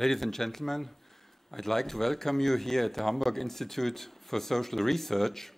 Ladies and gentlemen, I'd like to welcome you here at the Hamburg Institute for Social Research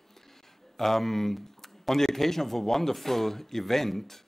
um, on the occasion of a wonderful event.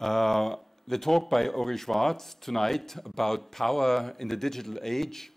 Uh, the talk by Ori Schwarz tonight about power in the digital age,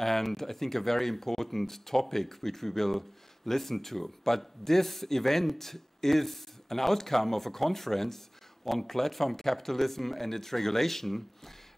and I think a very important topic which we will listen to. But this event is an outcome of a conference on platform capitalism and its regulation.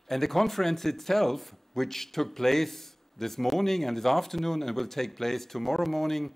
And the conference itself, which took place this morning and this afternoon and will take place tomorrow morning,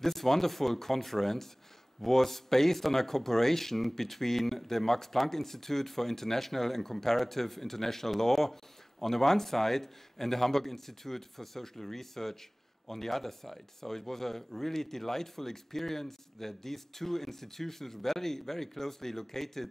this wonderful conference was based on a cooperation between the Max Planck Institute for International and Comparative International Law on the one side and the Hamburg Institute for Social Research on the other side. So it was a really delightful experience that these two institutions, very, very closely located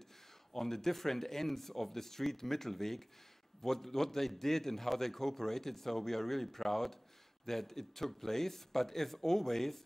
on the different ends of the street Mittelweg, what, what they did and how they cooperated. So we are really proud that it took place. But as always,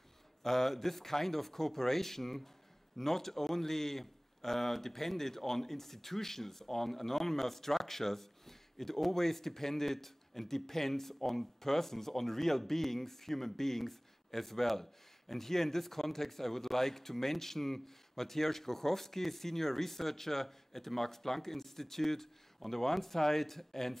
uh, this kind of cooperation not only uh, depended on institutions, on anonymous structures, it always depended and depends on persons, on real beings, human beings as well. And here in this context, I would like to mention Mateusz Grochowski, senior researcher at the Max Planck Institute on the one side, and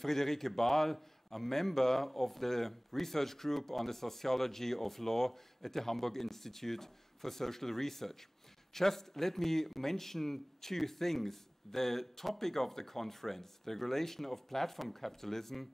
Friederike Bahl, a member of the research group on the sociology of law at the Hamburg Institute for Social Research. Just let me mention two things. The topic of the conference, the relation of platform capitalism,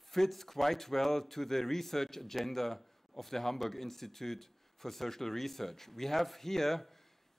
fits quite well to the research agenda of the Hamburg Institute for Social Research. We have here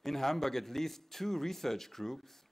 in Hamburg at least two research groups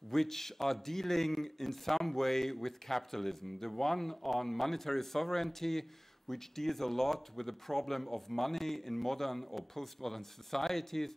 which are dealing in some way with capitalism. The one on monetary sovereignty, which deals a lot with the problem of money in modern or postmodern societies.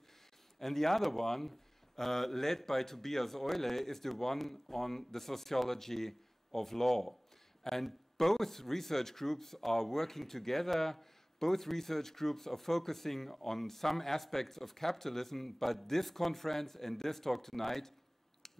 And the other one, uh, led by Tobias Eule, is the one on the sociology of law. And both research groups are working together. Both research groups are focusing on some aspects of capitalism, but this conference and this talk tonight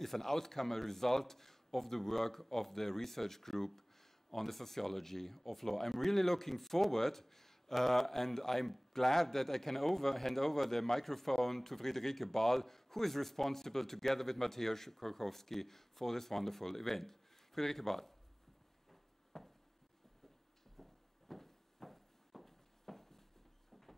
is an outcome, a result of the work of the research group on the sociology of law. I'm really looking forward uh, and I'm glad that I can over, hand over the microphone to Friederike Bahl, who is responsible together with Mateusz Grochowski for this wonderful event. Friederike Bahl.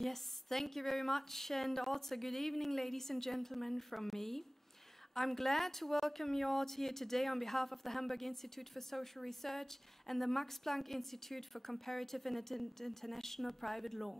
Yes, thank you very much, and also good evening, ladies and gentlemen, from me. I'm glad to welcome you all here today on behalf of the Hamburg Institute for Social Research and the Max Planck Institute for Comparative and International Private Law.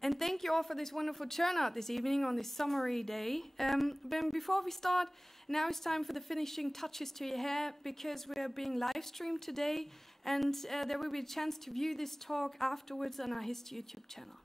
And thank you all for this wonderful turnout this evening on this summery day. Um, but before we start, now it's time for the finishing touches to your hair because we are being live streamed today, and uh, there will be a chance to view this talk afterwards on our HIST YouTube channel.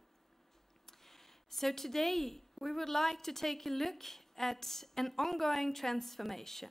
So today we would like to take a look at an ongoing transformation,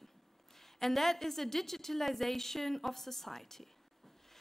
and that is a digitalization of society.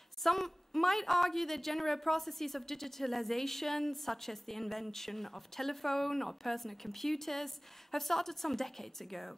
Some might argue that general processes of digitalization, such as the invention of telephone or personal computers, have started some decades ago.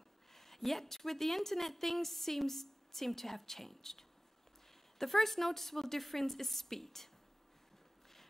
Yet, with the internet, things seems, seem to have changed. The first noticeable difference is speed.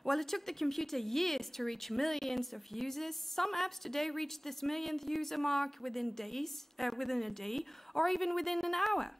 While it took the computer years to reach millions of users, some apps today reach this millionth user mark within days, uh, within a day, or even within an hour.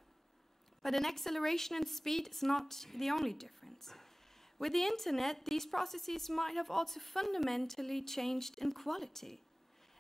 But an acceleration in speed is not the only difference. With the internet, these processes might have also fundamentally changed in quality.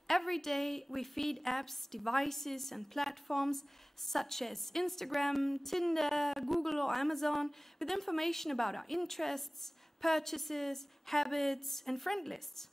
Every day, we feed apps, devices, and platforms such as Instagram, Tinder, Google, or Amazon with information about our interests, purchases, habits, and friend lists.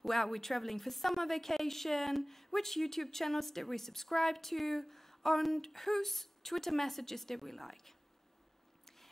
Where are we traveling for summer vacation? Which YouTube channels did we subscribe to? And whose Twitter messages did we like?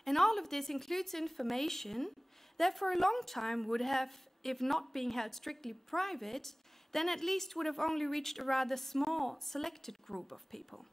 And all of this includes information that for a long time would have, if not being held strictly private, then at least would have only reached a rather small, selected group of people.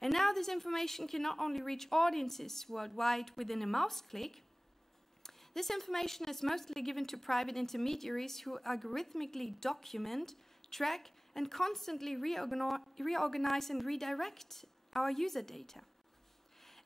And now this information can not only reach audiences worldwide within a mouse click, this information is mostly given to private intermediaries who algorithmically document, track, and constantly reorganize and redirect our user data.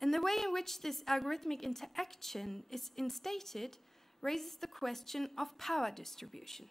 And the way in which this algorithmic interaction is instated raises the question of power distribution.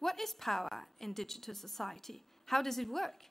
What is power in digital society? How does it work?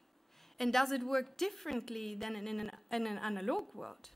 And does it work differently than in an, in an analog world?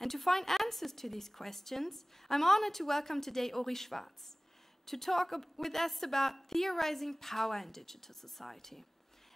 And to find answers to these questions, I'm honored to welcome today Ori Schwarz to talk with us about theorizing power in digital society.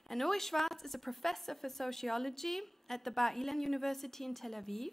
And Ori Schwarz is a professor for sociology at the Bar Ilan University in Tel Aviv.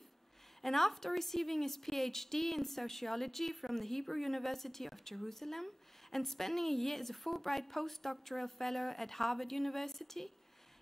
And after receiving his PhD in sociology from the Hebrew University of Jerusalem and spending a year as a Fulbright postdoctoral fellow at Harvard University,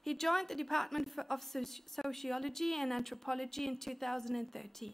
he joined the Department of Sociology and Anthropology in 2013.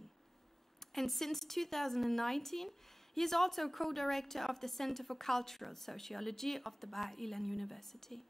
And since 2019, he is also co-director of the Center for Cultural Sociology of the Bar Ilan University.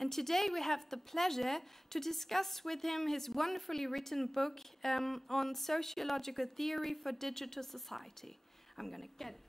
And today we have the pleasure to discuss with him his wonderfully written book um, on sociological theory for digital society. I'm going to get it.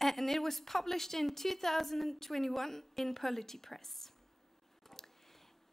And it was published in 2021 in Polity Press.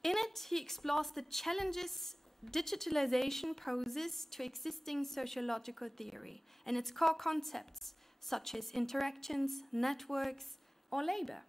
In it, he explores the challenges digitalization poses to existing sociological theory and its core concepts, such as interactions, networks, or labor.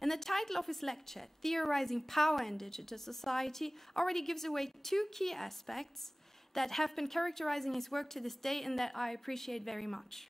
And the title of his lecture, Theorizing Power in Digital Society, already gives away two key aspects that have been characterizing his work to this day and that I appreciate very much.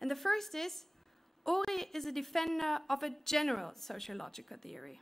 And the first is Ori is a defender of a general sociological theory.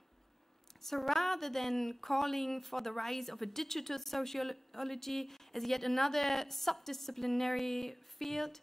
So rather than calling for the rise of a digital sociology as yet another subdisciplinary field,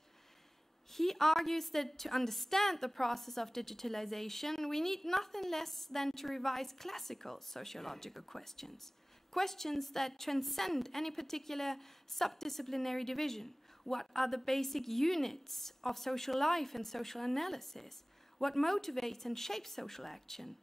he argues that to understand the process of digitalization, we need nothing less than to revise classical sociological questions, questions that transcend any particular subdisciplinary division what are the basic units of social life and social analysis? What motivates and shapes social action?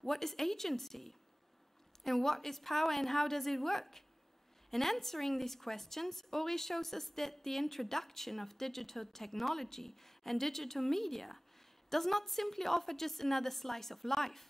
What is agency? And what is power and how does it work? In answering these questions, Ori shows us that the introduction of digital technology and digital media does not simply offer just another slice of life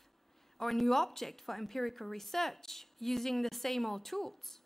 or a new object for empirical research using the same old tools.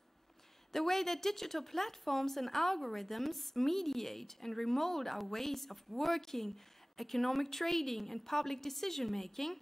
The way that digital platforms and algorithms mediate and remold our ways of working, economic trading, and public decision making,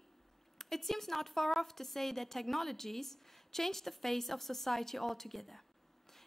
it seems not far off to say that technologies change the face of society altogether.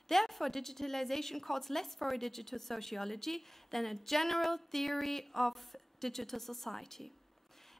Therefore, digitalization calls less for a digital sociology than a general theory of digital society.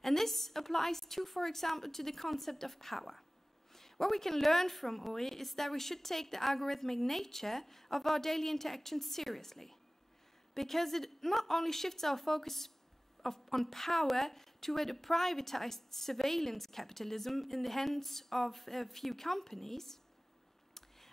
And this applies to, for example, to the concept of power. What we can learn from Ori is that we should take the algorithmic nature of our daily interactions seriously, because it not only shifts our focus of, on power toward a privatized surveillance capitalism in the hands of a few companies,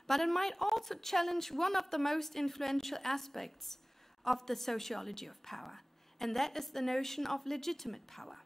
but it might also challenge one of the most influential aspects of the sociology of power, and that is the notion of legitimate power.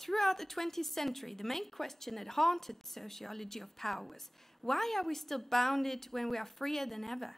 Throughout the 20th century, the main question that haunted sociology of power was why are we still bounded when we are freer than ever?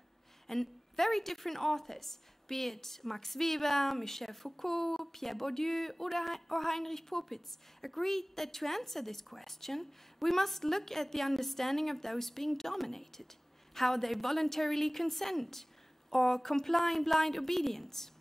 And very different authors, be it Max Weber, Michel Foucault, Pierre Bourdieu, or Heinrich Popitz, agreed that to answer this question, we must look at the understanding of those being dominated, how they voluntarily consent, or comply in blind obedience,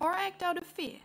or act out of fear.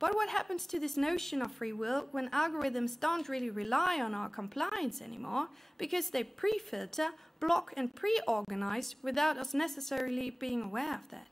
But what happens to this notion of free will when algorithms don't really rely on our compliance anymore because they pre filter, block, and pre organize without us necessarily being aware of that?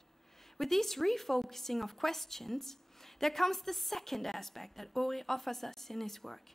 With this refocusing of questions, there comes the second aspect that Ori offers us in his work,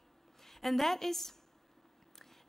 and that is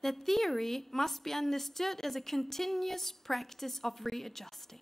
that theory must be understood as a continuous practice of readjusting.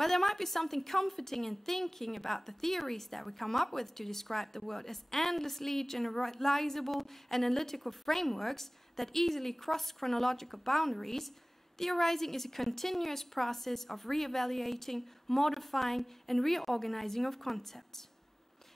While there might be something comforting in thinking about the theories that we come up with to describe the world as endlessly generalizable analytical frameworks that easily cross chronological boundaries, theorizing is a continuous process of re-evaluating, modifying, and reorganizing of concepts.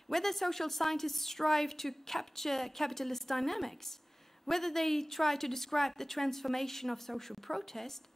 Whether social scientists strive to capture capitalist dynamics, whether they try to describe the transformation of social protest,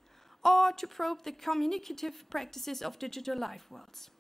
or to probe the communicative practices of digital life worlds.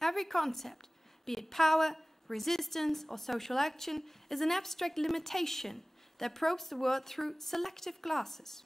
Every concept, be it power, resistance, or social action, is an abstract limitation that probes the world through selective glasses.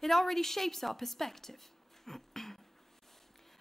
It already shapes our perspective.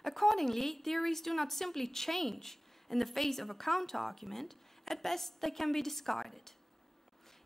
Accordingly, theories do not simply change in the face of a counter-argument, at best they can be discarded.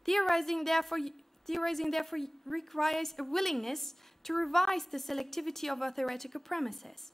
Theorizing therefore, theorizing therefore requires a willingness to revise the selectivity of our theoretical premises.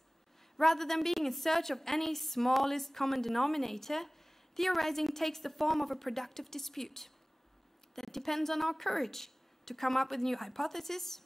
Rather than being in search of any smallest common denominator, theorizing takes the form of a productive dispute that depends on our courage to come up with new hypotheses,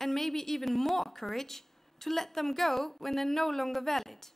and maybe even more courage to let them go when they're no longer valid.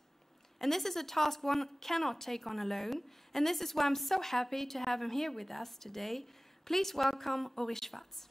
And this is a task one cannot take on alone, and this is why I'm so happy to have him here with us today. Please welcome Uri Schwarz.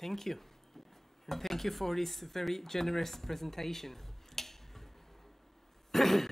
Thank you. And thank you for this very generous presentation.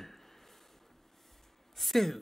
so,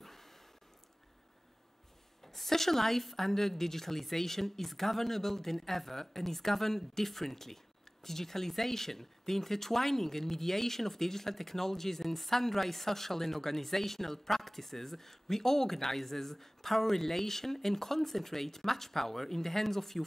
social life under digitalization is governable than ever and is governed differently. Digitalization, the intertwining and mediation of digital technologies and sundry social and organizational practices reorganizes power relation and concentrate much power in the hands of few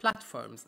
platforms.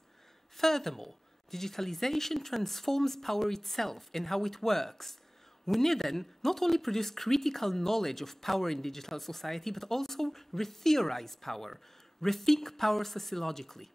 Furthermore, digitalization transforms power itself and how it works. We need then not only produce critical knowledge of power in digital society, but also retheorize power, rethink power sociologically.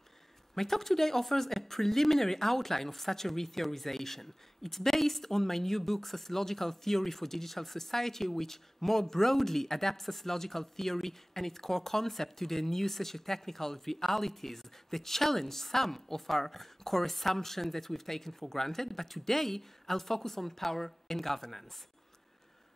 My talk today offers a preliminary outline of such a retheorization. It's based on my new book, Sociological Theory for Digital Society, which more broadly adapts sociological theory and its core concept to the new socio-technical realities that challenge some of our core assumptions that we've taken for granted. But today, I'll focus on power and governance.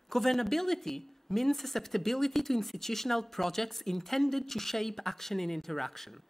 Governability means susceptibility to institutional projects intended to shape action and interaction.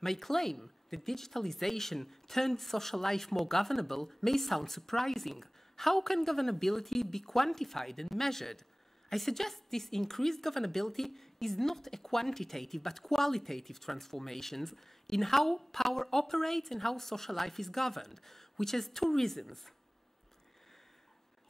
My claim that digitalization turned social life more governable may sound surprising. How can governability be quantified and measured? I suggest this increased governability is not a quantitative but qualitative transformations in how power operates and how social life is governed, which has two reasons.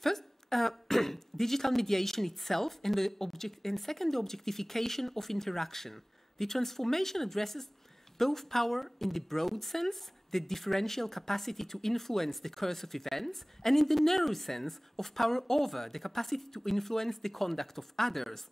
First, uh, digital mediation itself, and, the object, and second, the objectification of interaction. The transformation addresses both power in the broad sense, the differential capacity to influence the course of events, and in the narrow sense of power over, the capacity to influence the conduct of others.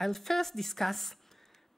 I'll first discuss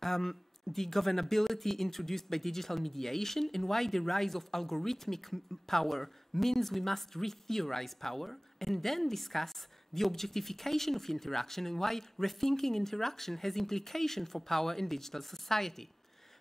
um, the governability introduced by digital mediation and why the rise of algorithmic power means we must re-theorize power, and then discuss the objectification of interaction and why rethinking interaction has implication for power in digital society.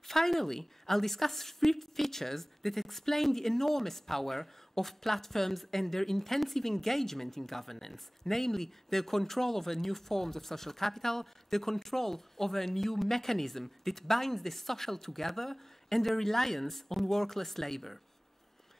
Finally, I'll discuss three features that explain the enormous power of platforms and their intensive engagement in governance, namely their control over new forms of social capital, the control over a new mechanism that binds the social together, and the reliance on workless labor.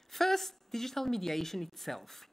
First, digital mediation itself.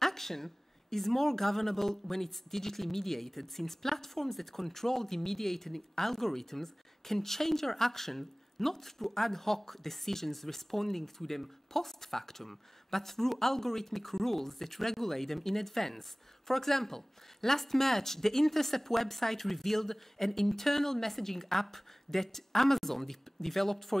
Action is more governable when it's digitally mediated, since platforms that control the mediated algorithms can change our action not through ad hoc decisions responding to them post factum, but through algorithmic rules that regulate them in advance. For example, last March, the Intercept website revealed an internal messaging app that Amazon de developed for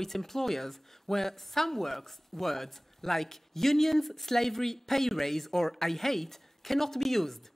its employers, where some works, words like unions, slavery, pay raise, or I hate cannot be used.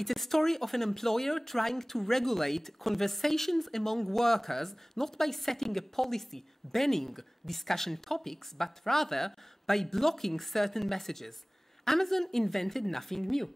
It's a story of an employer trying to regulate conversations among workers not by setting a policy banning discussion topics, but rather by blocking certain messages. Amazon invented nothing new.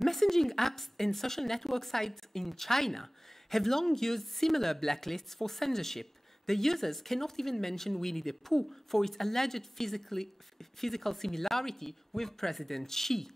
Messaging apps and social network sites in China have long used similar blacklists for censorship. The users cannot even mention Winnie the Pooh for its alleged physical similarity with President Xi.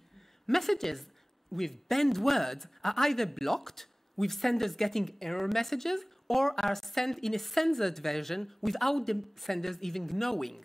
Messages with banned words are either blocked, with senders getting error messages, or are sent in a censored version without the senders even knowing.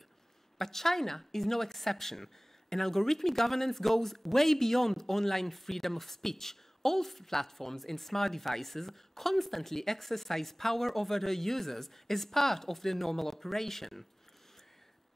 But China is no exception, and algorithmic governance goes way beyond online freedom of speech. All platforms and smart devices constantly exercise power over their users as part of their normal operation.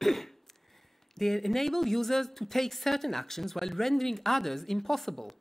they enable users to take certain actions while rendering others impossible.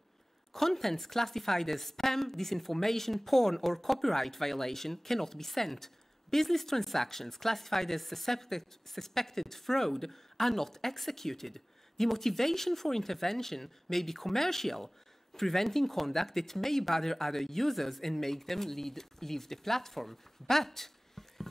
Contents classified as spam, disinformation, porn, or copyright violation cannot be sent. Business transactions classified as suspected, suspected fraud are not executed. The motivation for intervention may be commercial, preventing conduct that may bother other users and make them lead, leave the platform. But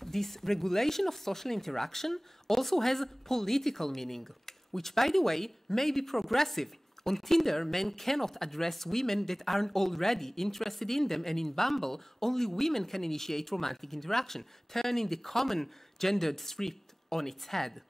this regulation of social interaction also has political meaning, which, by the way, may be progressive. On Tinder, men cannot address women that aren't already interested in them, and in Bumble, only women can initiate romantic interaction, turning the common gendered script on its head.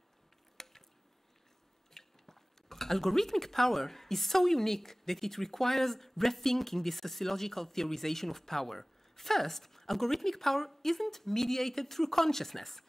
Algorithmic power is so unique that it requires rethinking the sociological theorization of power. First, algorithmic power isn't mediated through consciousness.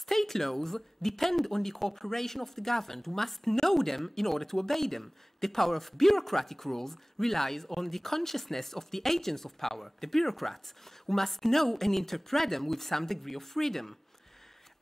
State laws depend on the cooperation of the governed, who must know them in order to obey them. The power of bureaucratic rules relies on the consciousness of the agents of power, the bureaucrats, who must know and interpret them with some degree of freedom.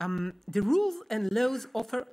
Um, the rules and laws offer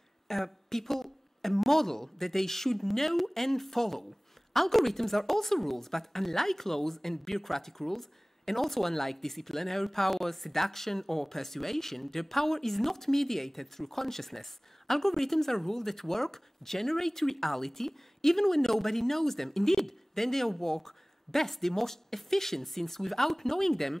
uh, people a model that they should know and follow. Algorithms are also rules, but unlike laws and bureaucratic rules, and also unlike disciplinary power, seduction, or persuasion, their power is not mediated through consciousness. Algorithms are rules that work, generate reality, even when nobody knows them. Indeed, then they work best, the most efficient, since without knowing them,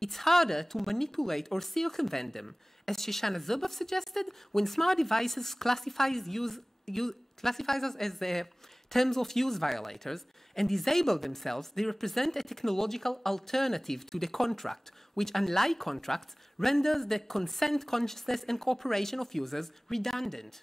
it's harder to manipulate or circumvent them. As Shoshana Zuboff suggested, when smart devices classifies use use, classifies us as uh, terms of use violators and disable themselves, they represent a technological alternative to the contract, which, unlike contracts, renders the consent, consciousness, and cooperation of users redundant.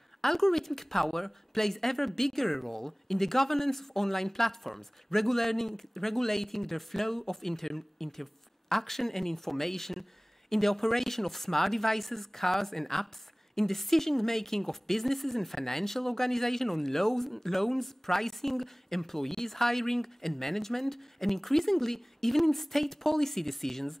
Algorithmic power plays ever bigger role in the governance of online platforms, regulating, regulating the flow of inter, interaction and information, in the operation of smart devices, cars, and apps, in decision making of businesses and financial organizations on loans, loans, pricing, employees hiring, and management, and increasingly even in state policy decisions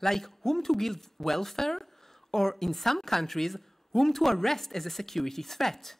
like whom to give welfare, or in some countries, whom to arrest as a security threat.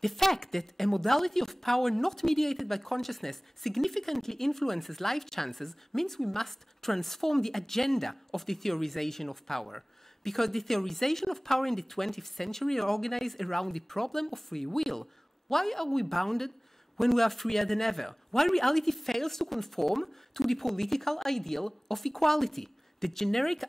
The fact that a modality of power not mediated by consciousness significantly influences life chances means we must transform the agenda of the theorization of power because the theorization of power in the 20th century organized around the problem of free will. Why are we bounded when we are freer than ever? Why reality fails to conform to the political ideal of equality? The generic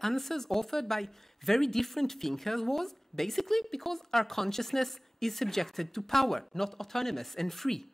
answers offered by very different thinkers was basically because our consciousness is subjected to power, not autonomous and free.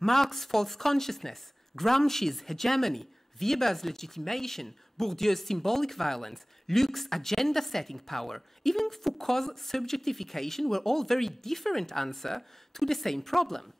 Marx's false consciousness, Gramsci's hegemony, Weber's legitimation, Bourdieu's symbolic violence, Lukes' agenda setting power, even Foucault's subjectification were all very different answers to the same problem.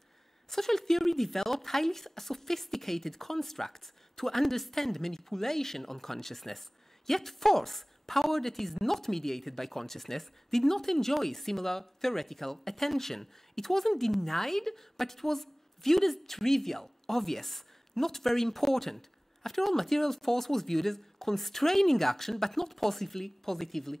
Social theory developed highly sophisticated constructs to understand manipulation on consciousness. Yet force, power that is not mediated by consciousness, did not enjoy similar theoretical attention. It wasn't denied, but it was viewed as trivial, obvious, not very important. After all, material force was viewed as constraining action but not positively, positively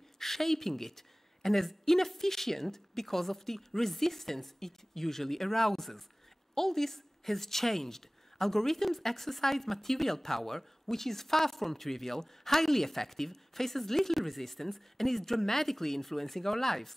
shaping it, and as inefficient because of the resistance it usually arouses. All this has changed. Algorithms exercise material power, which is far from trivial, highly effective, faces little resistance, and is dramatically influencing our lives.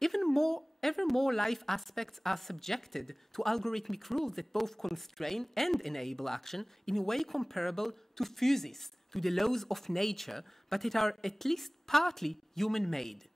Even more, ever more life aspects are subjected to algorithmic rules that both constrain and enable action in a way comparable to physics, to the laws of nature, but that are at least partly human made.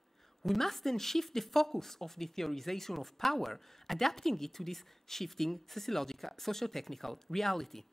We must then shift the focus of the theorization of power, adapting it to this shifting sociological, socio-technical reality.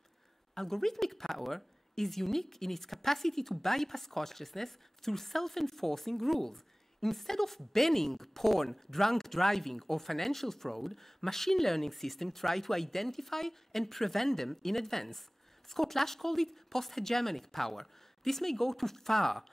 Algorithmic power is unique in its capacity to bypass consciousness through self-enforcing rules Instead of banning porn, drunk driving, or financial fraud, machine learning systems try to identify and prevent them in advance. Scott Lash called it post hegemonic power. This may go too far.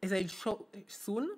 As I'll show uh, soon,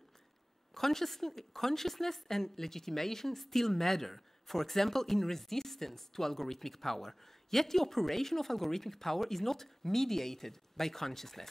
consciousness and legitimation still matter, for example, in resistance to algorithmic power. Yet the operation of algorithmic power is not mediated by consciousness.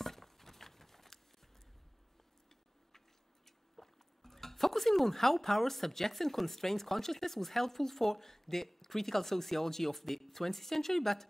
Focusing on how power subjects and constrains consciousness was helpful for the critical sociology of the 20th century, but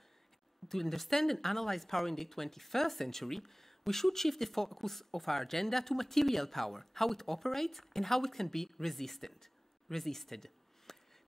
to understand and analyze power in the 21st century, we should shift the focus of our agenda to material power, how it operates, and how it can be resistant, resisted.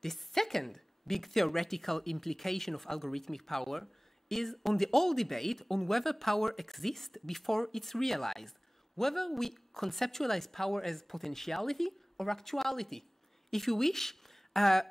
The second big theoretical implication of algorithmic power is on the old debate on whether power exists before it's realized, whether we conceptualize power as potentiality or actuality. If you wish, uh,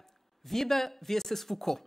Weber versus Foucault.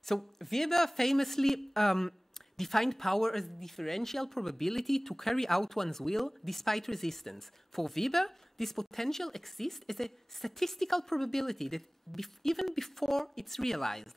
So Weber famously um, defined power as the differential probability to carry out one's will despite resistance. For Weber, this potential exists as a statistical probability that bef- even before it's realized.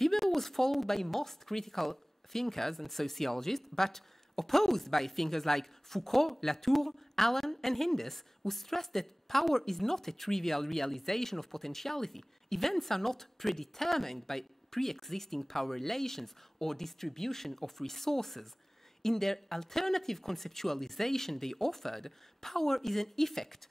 Weber was followed by most critical thinkers and sociologists, but opposed by thinkers like Foucault, Latour, Allen, and Hindess, who stressed that power is not a trivial realization of potentiality. Events are not predetermined by pre existing power relations or distribution of resources. In their alternative conceptualization they offered, power is an effect,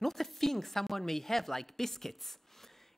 not a thing someone may have like biscuits.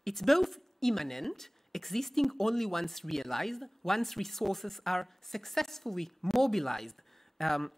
It's both immanent, existing only once realized, once resources are successfully mobilized um,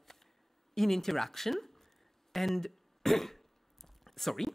in interaction, and sorry,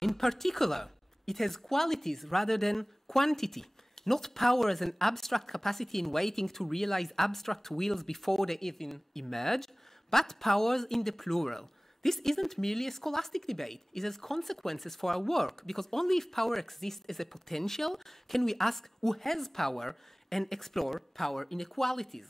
in particular, it has qualities rather than quantity, not power as an abstract capacity in waiting to realize abstract wills before they even emerge, but powers in the plural. This isn't merely a scholastic debate, it has consequences for our work, because only if power exists as a potential can we ask who has power and explore power inequalities.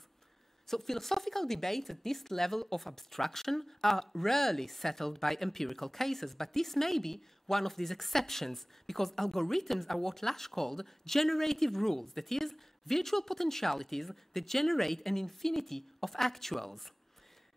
So philosophical debates at this level of abstraction are rarely settled by empirical cases, but this may be one of these exceptions, because algorithms are what Lash called generative rules, that is, virtual potentialities that generate an infinity of actuals.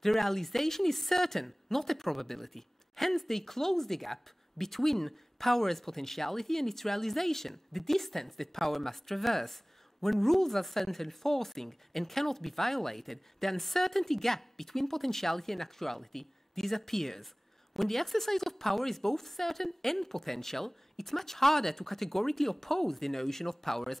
The realization is certain, not a probability. Hence, they close the gap between power as potentiality and its realization, the distance that power must traverse. When rules are self-enforcing and cannot be violated, the uncertainty gap between potentiality and actuality disappears. When the exercise of power is both certain and potential, it's much harder to categorically oppose the notion of power as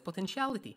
potentiality.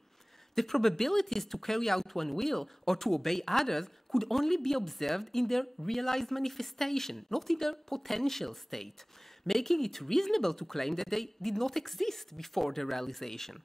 The probabilities to carry out one will or to obey others could only be observed in their realized manifestation, not in their potential state, making it reasonable to claim that they did not exist before their realization.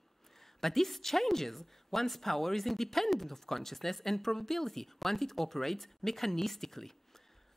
But this changes once power is independent of consciousness and probability, once it operates mechanistically.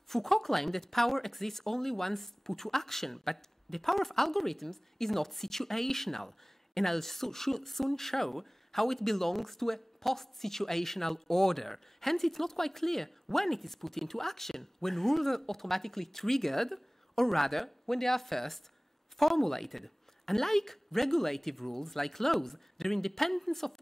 Foucault claimed that power exists only once put to action, but the power of algorithms is not situational, and I'll so soon show how it belongs to a post-situational order. Hence, it's not quite clear when it is put into action, when rules are automatically triggered, or rather, when they are first formulated. Unlike regulative rules like laws, their independence of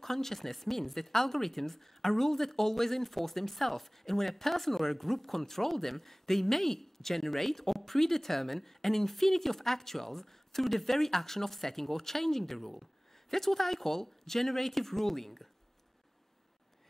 consciousness means that algorithms are rules that always enforce themselves, and when a person or a group control them, they may generate or predetermine an infinity of actuals through the very action of setting or changing the rule. That's what I call generative ruling.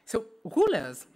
So rulers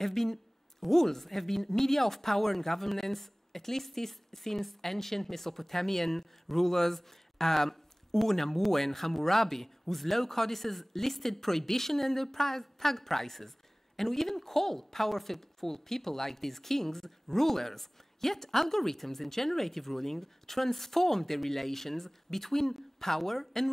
have been rules have been media of power and governance at least since ancient Mesopotamian rulers um, and Hammurabi, whose law codices listed prohibition and their tag prices. And we even call powerful people like these kings rulers. Yet algorithms and generative ruling transform the relations between power and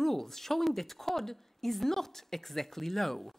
rules, showing that code is not exactly law.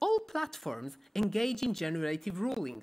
All platforms engage in generative ruling,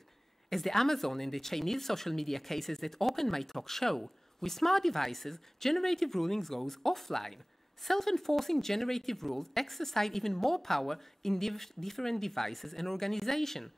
as the Amazon and the Chinese social media cases that open my talk show, with smart devices, generative ruling goes offline. Self-enforcing generative rules exercise even more power in dif different devices and organizations.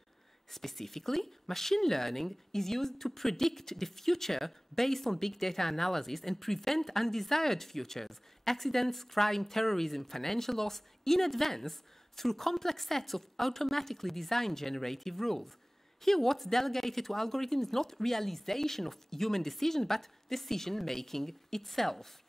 Specifically, machine learning is used to predict the future based on big data analysis and prevent undesired futures, accidents, crime, terrorism, financial loss, in advance through complex sets of automatically designed generative rules. Here, what's delegated to algorithms is not realization of human decision, but decision making itself.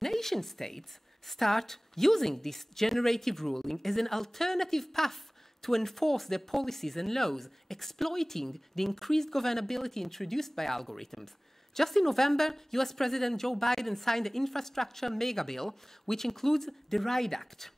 Nation states start using this generative ruling as an alternative path to enforce their policies and laws, exploiting the increased governability introduced by algorithms. Just in November, US President Joe Biden signed the infrastructure mega bill, which includes the RIDE Act.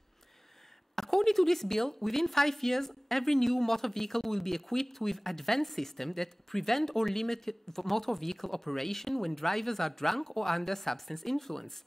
According to this bill, within five years, every new motor vehicle will be equipped with advanced systems that prevent or limit motor vehicle operation when drivers are drunk or under substance influence.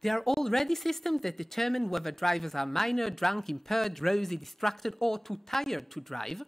There are already systems that determine whether drivers are minor, drunk, impaired, drowsy, distracted, or too tired to drive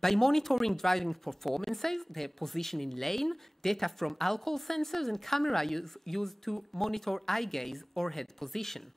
by monitoring driving performances, their position in lane, data from alcohol sensors, and camera use, used to monitor eye gaze or head position.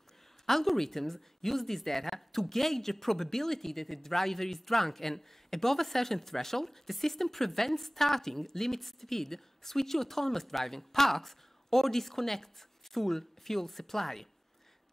Algorithms use this data to gauge the probability that a driver is drunk, and above a certain threshold, the system prevents starting, limits speed, switch to autonomous driving, parks, or disconnects full fuel supply.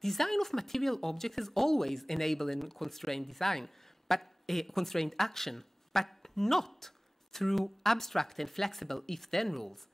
Design of material objects has always enabled and constrained design, but a constrained action, but not through abstract and flexible if-then rules.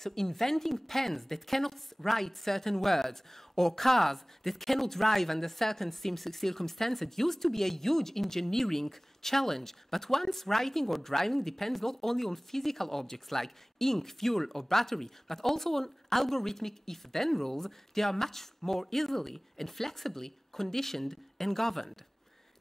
So inventing pens that cannot write certain words or cars that cannot drive under certain circumstances used to be a huge engineering challenge. But once writing or driving depends not only on physical objects like ink, fuel, or battery, but also on algorithmic if-then rules, they are much more easily and flexibly conditioned and governed.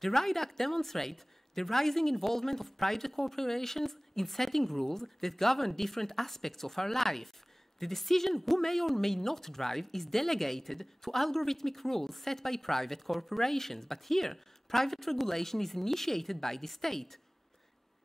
The RIDE Act demonstrates the rising involvement of private corporations in setting rules that govern different aspects of our life. The decision who may or may not drive is delegated to algorithmic rules set by private corporations, but here, private regulation is initiated by the state.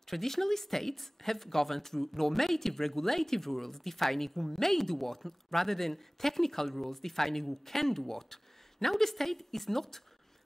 Traditionally, states have governed through normative regulative rules defining who may do what, rather than technical rules defining who can do what. Now, the state is not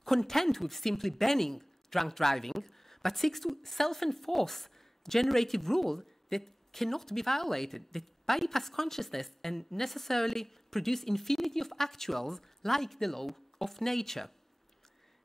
content with simply banning drunk driving, but seeks to self enforce generative rules that cannot be violated, that bypass consciousness and necessarily produce infinity of actuals like the law of nature.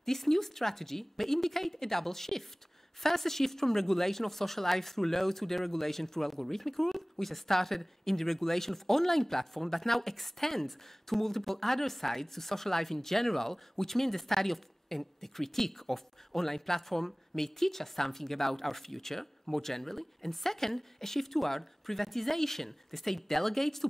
This new strategy may indicate a double shift. First, a shift from regulation of social life through law to deregulation through algorithmic rule, which has started in the regulation of online platforms, but now extends to multiple other sides to social life in general, which means the study of and the critique of online platform may teach us something about our future more generally. And second, a shift toward privatization. The state delegates to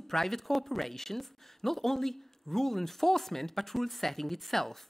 private corporations not only rule enforcement, but rule setting itself.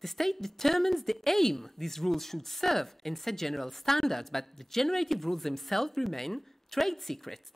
The state determines the aim these rules should serve and set general standards, but the generative rules themselves remain trade secrets.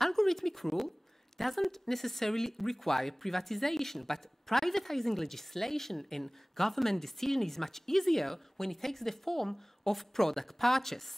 Algorithmic rule doesn't necessarily require privatization, but privatizing legislation and government decision is much easier when it takes the form of product purchase.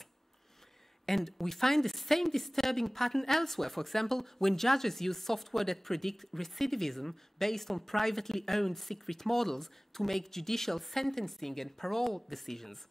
And we find the same disturbing pattern elsewhere. For example, when judges use software that predict recidivism based on privately owned secret models to make judicial sentencing and parole decisions.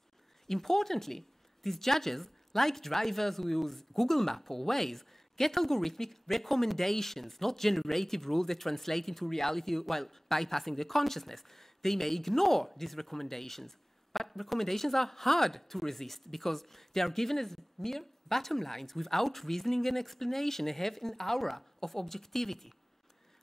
Importantly, these judges, like drivers who use Google Map or Waze, get algorithmic recommendations, not generative rules that translate into reality while bypassing the consciousness. They may ignore these recommendations, but recommendations are hard to resist because they are given as mere bottom lines without reasoning and explanation and have an aura of objectivity.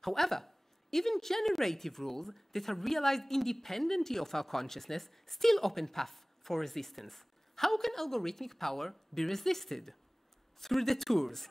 However, even generative rules that are realized independently of our consciousness still open path for resistance. How can algorithmic power be resisted? Through detours.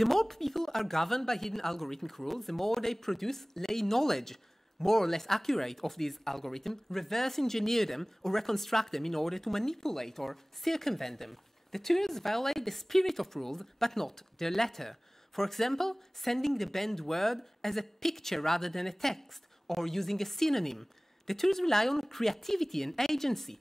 The more people are governed by hidden algorithmic rules, the more they produce lay knowledge, more or less accurate, of these algorithms, reverse engineer them, or reconstruct them in order to manipulate or circumvent them. The tools violate the spirit of rules, but not their letter. For example, sending the banned word as a picture rather than a text, or using a synonym. The tools rely on creativity and agency.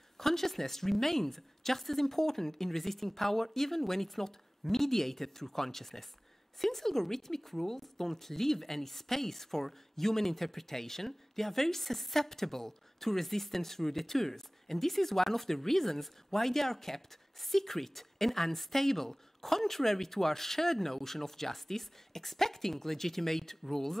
Consciousness remains just as important in resisting power, even when it's not mediated through consciousness. Since algorithmic rules don't leave any space for human interpretation, they are very susceptible to resistance through detours. And this is one of the reasons why they are kept secret and unstable, contrary to our shared notion of justice, expecting legitimate rules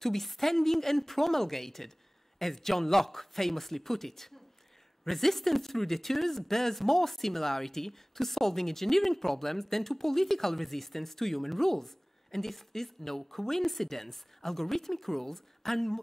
to be standing and promulgated, as John Locke famously put it. Resistance through detours bears more similarity to solving engineering problems than to political resistance to human rules. And this is no coincidence. Algorithmic rules and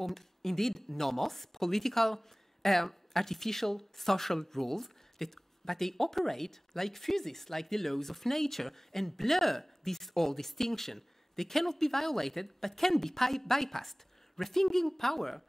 um, indeed nomos, political, uh, artificial social rules that but they operate like physics, like the laws of nature, and blur this all distinction. They cannot be violated, but can be bypassed. Rethinking power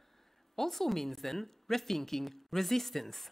also means then rethinking resistance.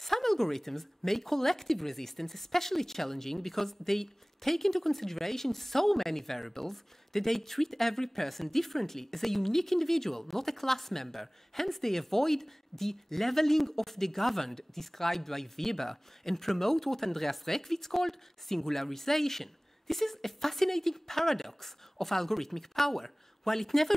Some algorithms make collective resistance especially challenging because they take into consideration so many variables that they treat every person differently as a unique individual, not a class member. Hence, they avoid the leveling of the governed described by Weber and promote what Andreas Reckwitz called singularization. This is a fascinating paradox of algorithmic power. While it never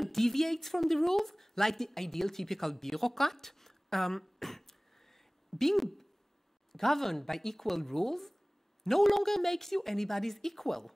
deviates from the rules, like the ideal typical bureaucrat, um, being governed by equal rules no longer makes you anybody's equal.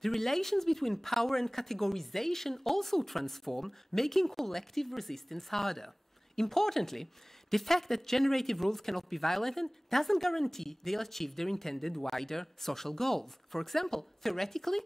The relations between power and categorization also transform, making collective resistance harder. Importantly, the fact that generative rules cannot be violated doesn't guarantee they'll achieve their intended wider social goals. For example, theoretically,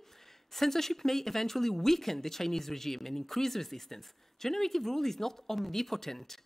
censorship may eventually weaken the Chinese regime and increase resistance. Generative rule is not omnipotent.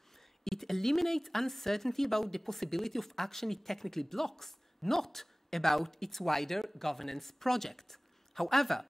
It eliminates uncertainty about the possibility of action it technically blocks, not about its wider governance project. However,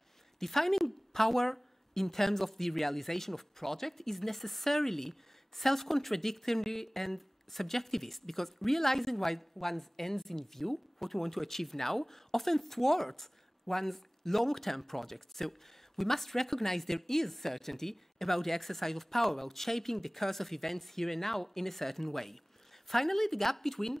defining power in terms of the realization of project is necessarily self-contradictory and subjectivist because realizing one's ends in view, what we want to achieve now, often thwarts one's long-term projects. So we must recognize there is certainty about the exercise of power, about shaping the course of events here and now in a certain way. Finally, the gap between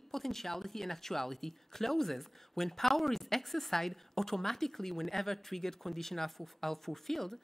potentiality and actuality closes when power is exercised automatically whenever triggered conditions are, are fulfilled.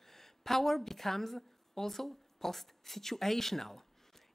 Power becomes also post-situational.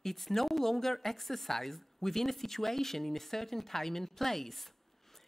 It's no longer exercised within a situation in a certain time and place,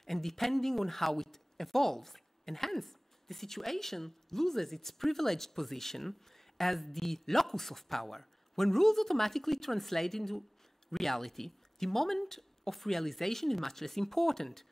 and depending on how it evolves, and hence the situation loses its privileged position as the locus of power. When rules automatically translate into reality, the moment of realization is much less important.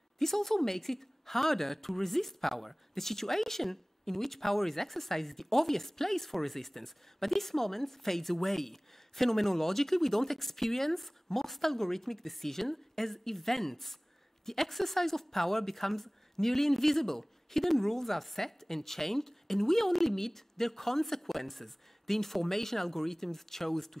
This also makes it harder to resist power. The situation in which power is exercised is the obvious place for resistance, but this moment fades away. Phenomenologically, we don't experience most algorithmic decisions as events. The exercise of power becomes nearly invisible. Hidden rules are set and changed, and we only meet their consequences, the information algorithms chose to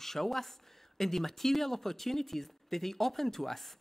show us, and the material opportunities that they open to us.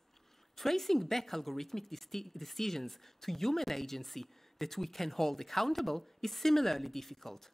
Tracing back algorithmic decisions to human agency that we can hold accountable is similarly difficult.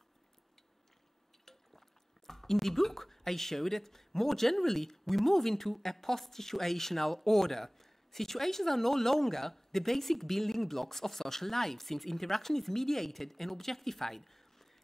In the book, I show that more generally, we move into a post situational order Situations are no longer the basic building blocks of social life, since interaction is mediated and objectified.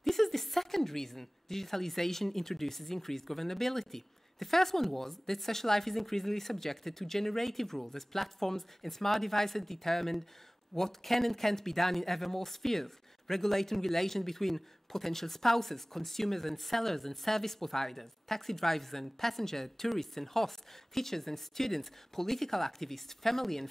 This is the second reason digitalization introduces increased governability. The first one was that social life is increasingly subjected to generative rules as platforms and smart devices determine what can and can't be done in ever more spheres, regulating relations between potential spouses, consumers and sellers and service providers, taxi drivers and passengers, tourists and hosts, teachers and students, political activists, family and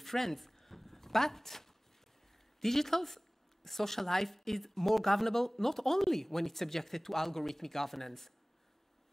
friends. But digital social life is more governable not only when it's subjected to algorithmic governance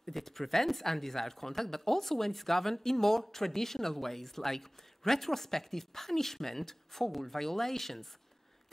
that prevents undesired contact, but also when it's governed in more traditional ways, like retrospective punishment for rule violations.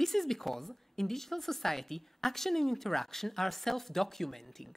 This is because in digital society, action and interaction are self-documenting.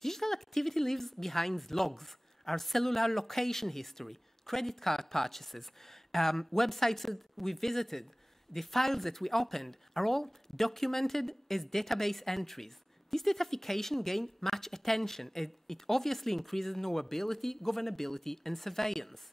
Digital activity lives behind logs, our cellular location history, credit card purchases, um, websites that we visited, the files that we opened are all documented as database entries. This datafication gained much attention. It, it obviously increases knowability, governability, and surveillance.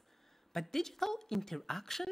But digital interaction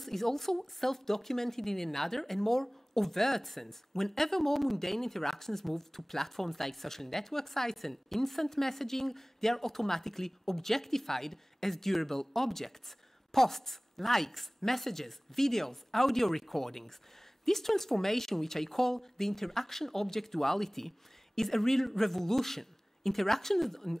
is also self-documented in another and more overt sense. Whenever more mundane interactions move to platforms like social network sites and instant messaging, they are automatically objectified as durable objects. Posts, likes, messages, videos, audio recordings. This transformation, which I call the interaction object duality, is a real revolution. Interactions and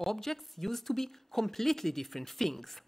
objects used to be completely different things.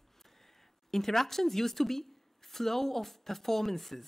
Interactions used to be flow of performances,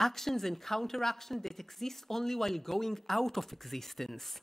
actions and counteractions that exist only while going out of existence,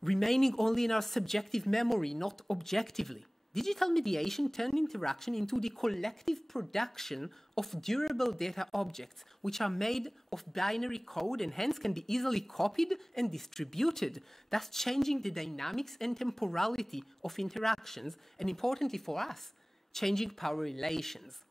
remaining only in our subjective memory, not objectively. digital mediation turned interaction into the collective production of durable data objects, which are made of binary code and hence can be easily copied and distributed, thus changing the dynamics and temporality of interactions, and importantly for us, changing power relations.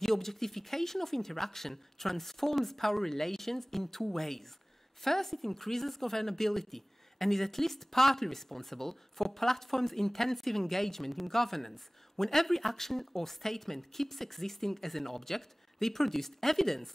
The objectification of interaction transforms power relations in two ways. First, it increases governability and is at least partly responsible for platforms' intensive engagement in governance. When every action or statement keeps existing as an object, they produce evidence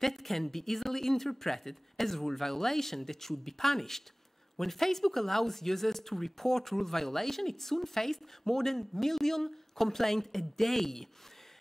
that can be easily interpreted as rule violation that should be punished. When Facebook allows users to report rule violation, it soon faced more than a million complaints a day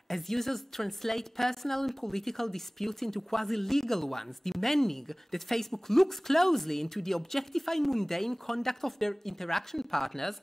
as users translate personal and political disputes into quasi-legal ones, demanding that Facebook looks closely into the objectifying mundane conduct of their interaction partners,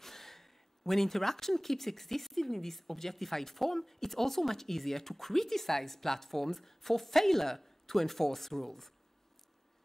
when interaction keeps existing in this objectified form, it's also much easier to criticize platforms for failure to enforce rules.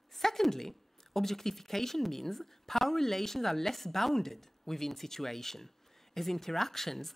Secondly, objectification means power relations are less bounded within situation, as interactions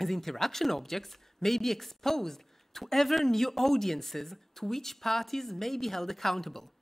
as interaction objects may be exposed to ever new audiences to which parties may be held accountable.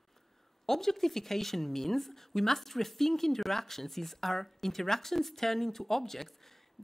Objectification means we must rethink interactions since our interactions turn into objects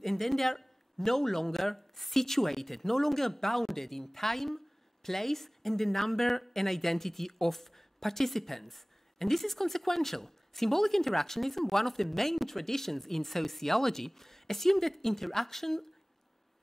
and then they are no longer situated, no longer bounded in time, place, and the number and identity of participants. And this is consequential. Symbolic interactionism, one of the main traditions in sociology, assumed that interaction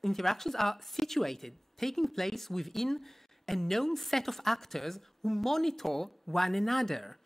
interactions are situated, taking place within a known set of actors who monitor one another.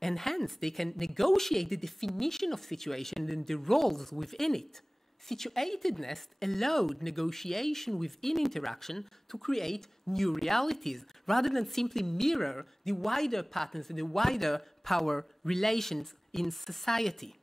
And hence, they can negotiate the definition of situation and the roles within it. Situatedness allowed negotiation within interaction to create new realities rather than simply mirror the wider patterns and the wider power relations in society.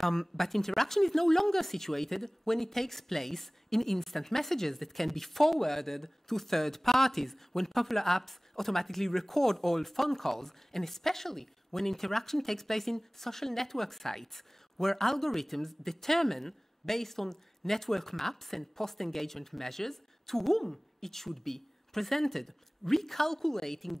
Um, but interaction is no longer situated when it takes place in instant messages that can be forwarded to third parties, when popular apps automatically record all phone calls, and especially when interaction takes place in social network sites, where algorithms determine, based on network maps and post engagement measures, to whom it should be presented, recalculating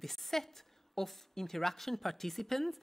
the set of interaction participants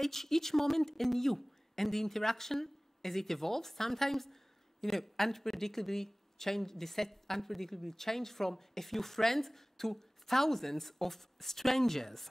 each, each moment anew and the interaction as it evolves sometimes you know unpredictably change the set unpredictably change from a few friends to thousands of strangers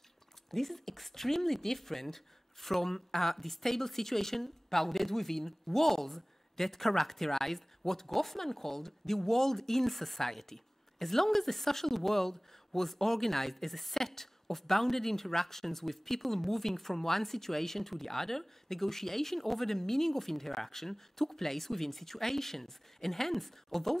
this is extremely different from uh, the stable situation bounded within walls that characterized what Goffman called the world in society. As long as the social world was organized as a set of bounded interactions with people moving from one situation to the other, negotiation over the meaning of interaction took place within situations. And hence, although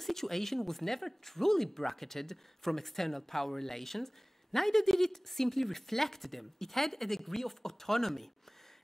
situation was never truly bracketed from external power relations, neither did it simply reflect them. It had a degree of autonomy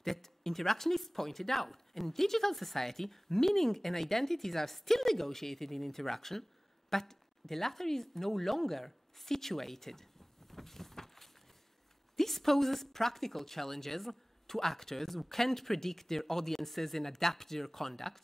that interactionists pointed out. In digital society, meaning and identities are still negotiated in interaction, but the latter is no longer situated. This poses practical challenges to actors who can't predict their audiences and adapt their conduct,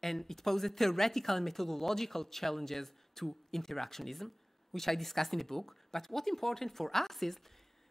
and it poses theoretical and methodological challenges to interactionism, which I discussed in the book. But what's important for us is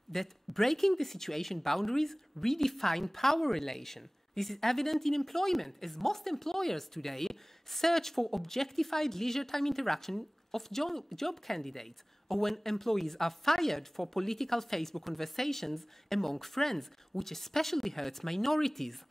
that breaking the situation boundaries redefine power relation. This is evident in employment, as most employers today search for objectified leisure time interaction of job, job candidates, or when employees are fired for political Facebook conversations among friends, which especially hurts minorities.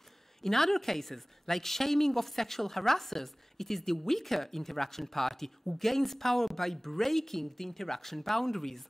In other cases, like shaming of sexual harassers, it is the weaker interaction party who gains power by breaking the interaction boundaries.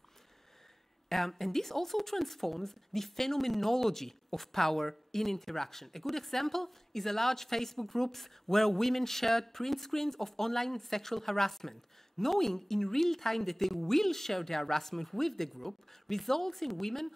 Um, and this also transforms the phenomenology of power in interaction. A good example is a large Facebook groups where women shared print screens of online sexual harassment. Knowing in real time that they will share their harassment with the group results in women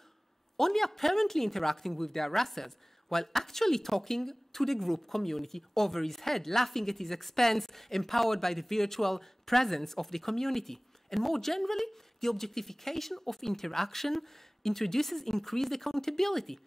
only apparently interacting with their harassers, while actually talking to the group community over his head, laughing at his expense, empowered by the virtual presence of the community. And more generally, the objectification of interaction introduces increased accountability.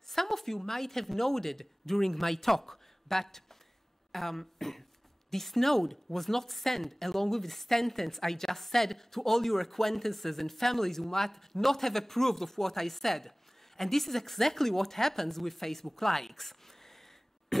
some of you might have noted during my talk, but um, this node was not sent along with the sentence I just said to all your acquaintances and families who might not have approved of what I said. And this is exactly what happens with Facebook likes.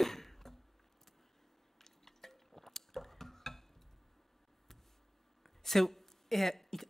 so uh, it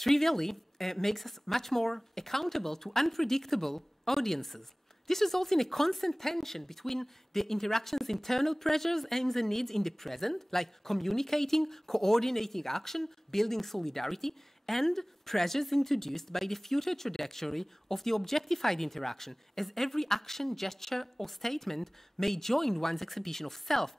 trivially uh, makes us much more accountable to unpredictable audiences. This results in a constant tension between the interaction's internal pressures, aims, and needs in the present, like communicating, coordinating action, building solidarity, and pressures introduced by the future trajectory of the objectified interaction, as every action, gesture, or statement may join one's exhibition of self,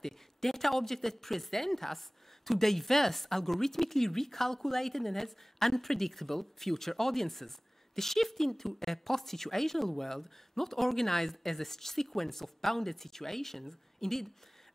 the data object that present us to diverse, algorithmically recalculated, and hence unpredictable future audiences. The shift into a post situational world, not organized as a sequence of bounded situations, indeed,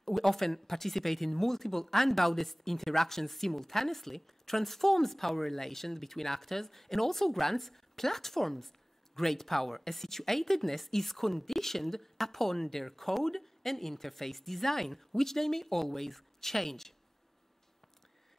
we often participate in multiple unbounded interactions simultaneously, transforms power relations between actors and also grants platforms great power, as situatedness is conditioned upon their code and interface design, which they may always change.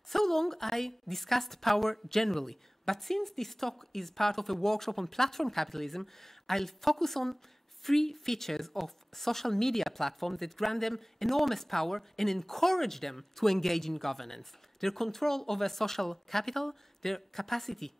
So long I discussed power generally, but since this talk is part of a workshop on platform capitalism, I'll focus on three features of social media platforms that grant them enormous power and encourage them to engage in governance. Their control over social capital, their capacity,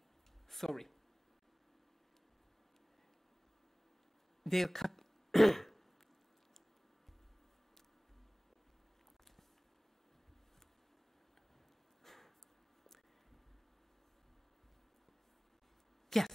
sorry, their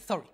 sorry.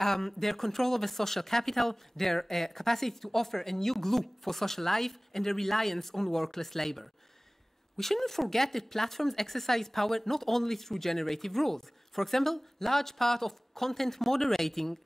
Um, their control over social capital, their uh, capacity to offer a new glue for social life, and their reliance on workless labor. We shouldn't forget that platforms exercise power not only through generative rules. For example, large part of content moderating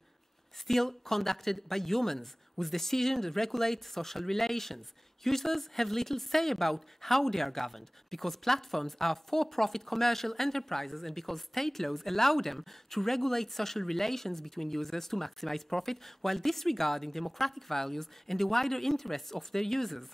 still conducted by humans with decisions regulate social relations. Users have little say about how they are governed because platforms are for-profit commercial enterprises and because state laws allow them to regulate social relations between users to maximize profit while disregarding democratic values and the wider interests of their users.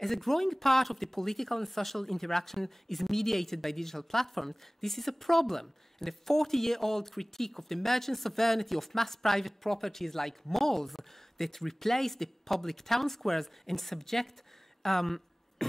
As a growing part of the political and social interaction is mediated by digital platforms, this is a problem. And the 40 year old critique of the emergent sovereignty of mass private properties like malls that replace the public town squares and subject. Um,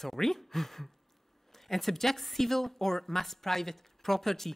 sorry? and subject civil or mass private property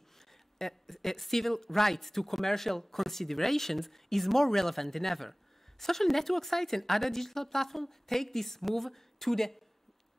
uh, uh, civil rights to commercial considerations is more relevant than ever. Social network sites and other digital platforms take this move to the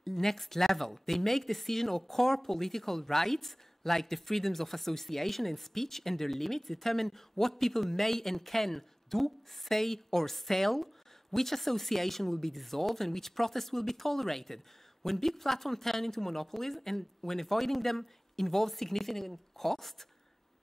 next level. They make decision on core political rights like the freedoms of association and speech and their limits, determine what people may and can do, say, or sell, which association will be dissolved, and which protests will be tolerated. When big platforms turn into monopolies and when avoiding them involves significant cost,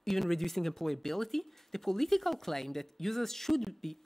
even reducing employability, the political claim that users should be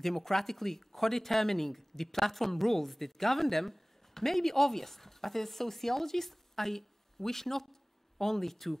democratically co-determining the platform rules that govern them may be obvious, but as a sociologist, I wish not only to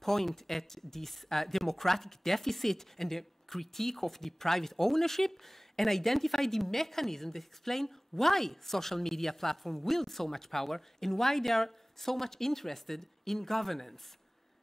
point at this uh, democratic deficit and the critique of the private ownership and identify the mechanisms that explain why social media platforms wield so much power and why they are so much interested in governance.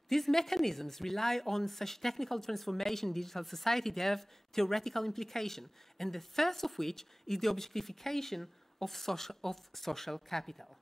These mechanisms rely on such technical transformation in digital society they have theoretical implication, and the first of which is the objectification of social, of social capital.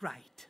Right.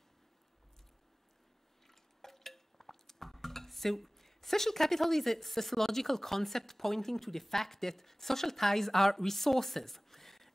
So, social capital is a sociological concept pointing to the fact that social ties are resources.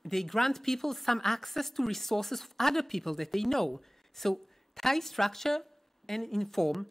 They grant people some access to resources of other people that they know. So, tie structure and inform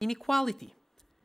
inequality.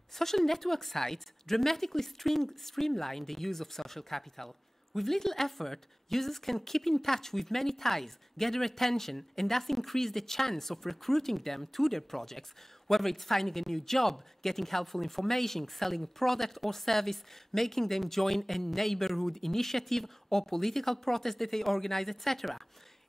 Social network sites dramatically stream, streamline the use of social capital. With little effort, users can keep in touch with many ties, gather attention, and thus increase the chance of recruiting them to their projects, whether it's finding a new job, getting helpful information, selling a product or service, making them join a neighborhood initiative or political protest that they organize, etc.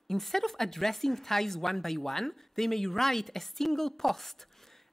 Instead of addressing ties one by one, they may write a single post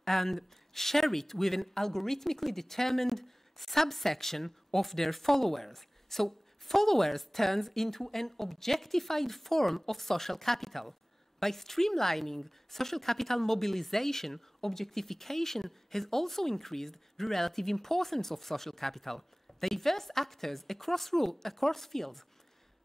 and share it with an algorithmically determined subsection of their followers. So followers turns into an objectified form of social capital. By streamlining social capital mobilization, objectification has also increased the relative importance of social capital. Diverse actors across, rule, across fields,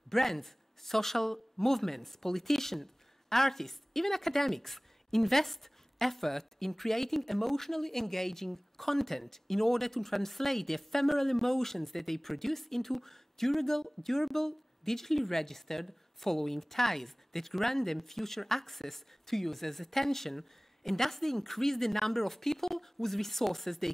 brands, social movements, politicians, artists, even academics, invest effort in creating emotionally engaging content in order to translate the ephemeral emotions that they produce into durable, durable digitally registered following ties that grant them future access to users' attention, and thus they increase the number of people whose resources they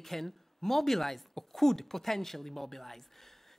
can mobilize or could potentially mobilize.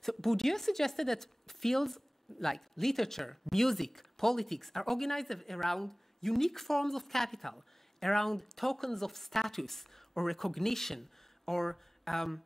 So Bourdieu suggested that fields like literature, music, politics are organized around unique forms of capital, around tokens of status or recognition or um,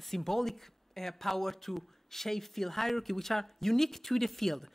symbolic uh, power to shape field hierarchy, which are unique to the field.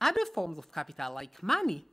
Other forms of capital, like money,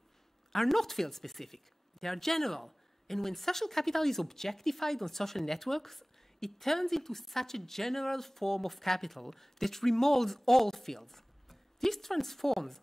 are not field specific, they are general. And when social capital is objectified on social networks, it turns into such a general form of capital that remolds all fields. This transforms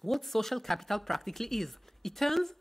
what social capital practically is. It turns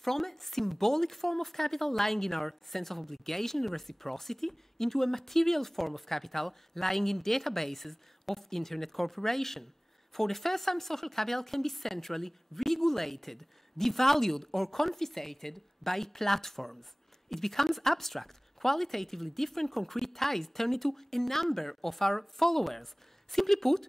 from a symbolic form of capital lying in our sense of obligation and reciprocity into a material form of capital lying in databases of internet corporation. For the first time, social capital can be centrally regulated, devalued, or confiscated by platforms. It becomes abstract, qualitatively different concrete ties turn into a number of our followers. Simply put,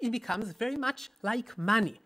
it becomes very much like money.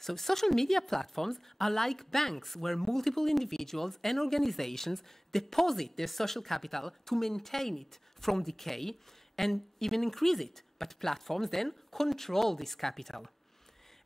So social media platforms are like banks where multiple individuals and organizations deposit their social capital to maintain it from decay and even increase it. But platforms then control this capital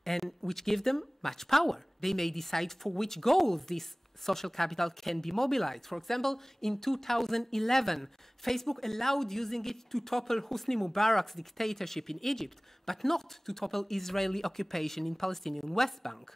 and which give them much power. They may decide for which goals this social capital can be mobilized. For example, in 2011, Facebook allowed using it to topple Hosni Mubarak's dictatorship in Egypt, but not to topple Israeli occupation in Palestinian West Bank.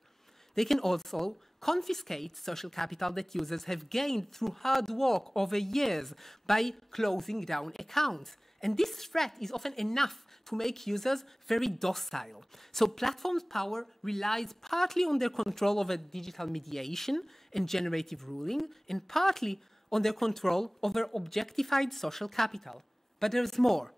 They can also confiscate social capital that users have gained through hard work over years by closing down accounts. And this threat is often enough to make users very docile. So platforms' power relies partly on their control over digital mediation and generative ruling, and partly on their control over objectified social capital. But there's more.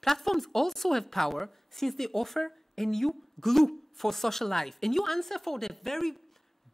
Platforms also have power since they offer a new glue for social life, a new answer for the very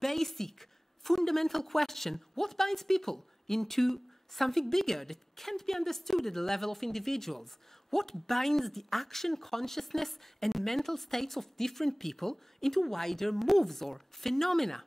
basic, fundamental question what binds people into something bigger that can't be understood at the level of individuals? What binds the action consciousness and mental states of different people into wider moves or phenomena?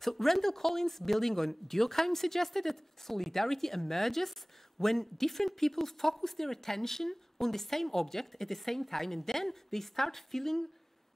So Randall Collins, building on Durkheim, suggested that solidarity emerges when different people focus their attention on the same object at the same time, and then they start feeling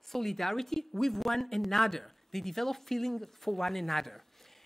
solidarity with one another. They develop feeling for one another.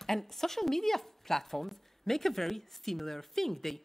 And social media platforms make a very similar thing. They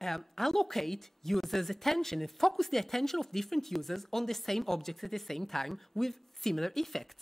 um, allocate users' attention and focus the attention of different users on the same objects at the same time with similar effects.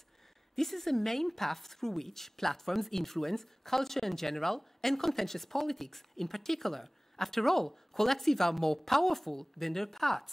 This is a main path through which platforms influence culture in general and contentious politics in particular. After all, collectives are more powerful than their parts.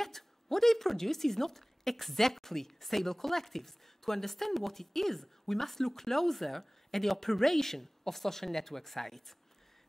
Yet, what they produce is not exactly stable collectives. To understand what it is, we must look closer at the operation of social network sites.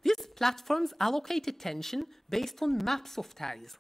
These platforms allocate attention based on maps of ties,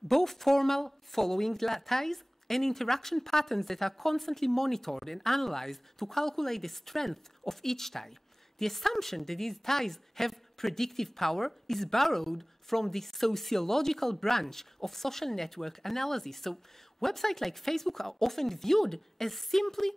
both formal following ties and interaction patterns that are constantly monitored and analyzed to calculate the strength of each tie. The assumption that these ties have predictive power is borrowed from the sociological branch of social network analysis. So, websites like Facebook are often viewed as simply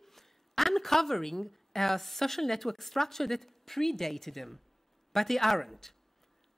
uncovering a social network structure that predated them, but they aren't.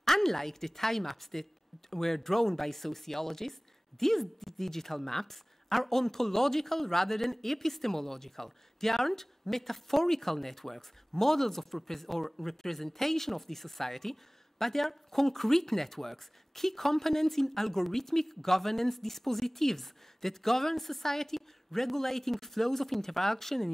Unlike the tie maps that were drawn by sociologists, these digital maps are ontological rather than epistemological. They aren't metaphorical networks, models of or representation of the society, but they are concrete networks, key components in algorithmic governance dispositives that govern society regulating flows of interaction and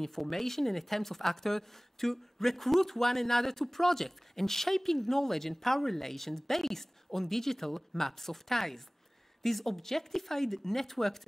information and attempts of actors to recruit one another to projects, and shaping knowledge and power relations based on digital maps of ties. These objectified networked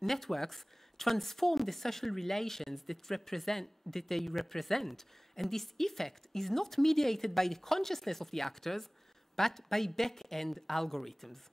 networks transform the social relations that, represent, that they represent, and this effect is not mediated by the consciousness of the actors, but by back-end algorithms.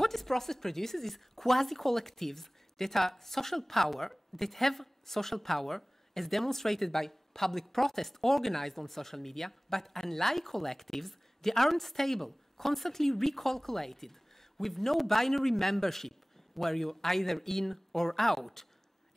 What this process produces is quasi-collectives that are social power, that have social power, as demonstrated by public protest organized on social media, but unlike collectives, they aren't stable, constantly recalculated, with no binary membership where you're either in or out.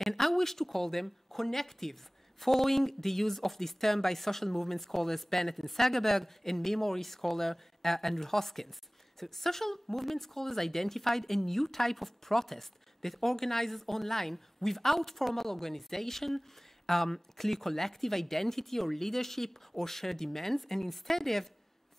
And I wish to call them connectives, following the use of this term by social movement scholars Bennett and Segerberg and memory scholar uh, Andrew Hoskins. So social movement scholars identified a new type of protest that organizes online without formal organization, um, clear collective identity or leadership or shared demands, and instead they have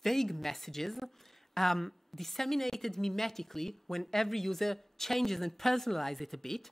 vague messages um, disseminated mimetically when every user changes and personalizes it a bit,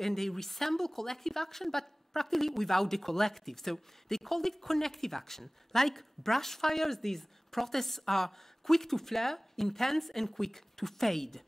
and they resemble collective action, but practically without the collective. So they called it connective action. Like brush fires, these protests are quick to flare, intense, and quick to fade.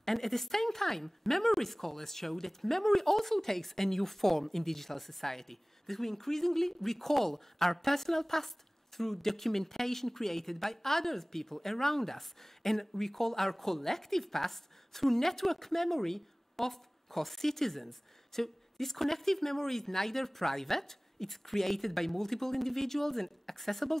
And at the same time, memory scholars show that memory also takes a new form in digital society, that we increasingly recall our personal past through documentation created by other people around us, and recall our collective past through network memory of co-citizens. So this connective memory is neither private, it's created by multiple individuals and accessible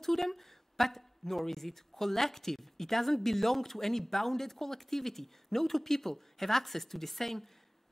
to them, but nor is it collective. It doesn't belong to any bounded collectivity. No two people have access to the same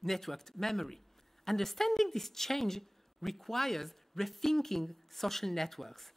networked memory. Understanding this change requires rethinking social networks.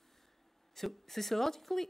So sociologically,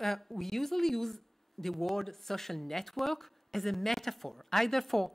uh, we usually use the word social network as a metaphor, either for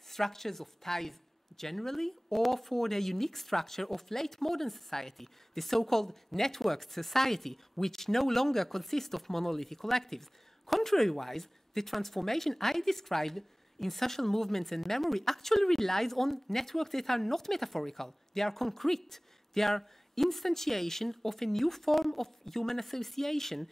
structures of ties generally or for the unique structure of late modern society, the so-called networked society, which no longer consists of monolithic collectives. Contrary-wise, the transformation I described in social movements and memory actually relies on networks that are not metaphorical. They are concrete. They are instantiation of a new form of human association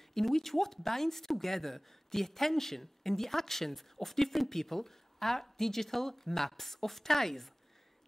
in which what binds together the attention and the actions of different people are digital maps of ties.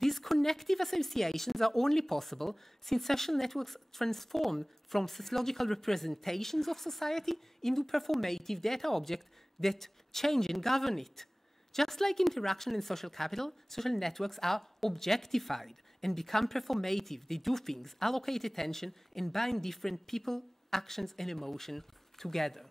These connective associations are only possible since social networks transform from sociological representations of society into performative data objects that change and govern it. Just like interaction and social capital, social networks are objectified and become performative. They do things, allocate attention, and bind different people, actions, and emotion together.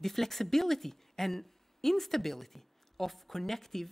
The flexibility and instability of connective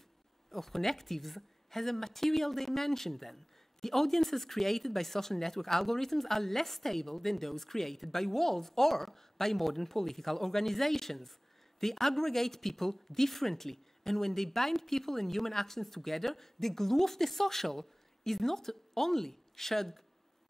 of connectives has a material dimension then. The audiences created by social network algorithms are less stable than those created by walls or by modern political organizations. They aggregate people differently, and when they bind people and human actions together, the glue of the social is not only shared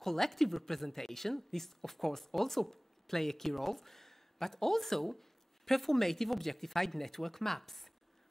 collective representation, this of course also play a key role, but also performative objectified network maps.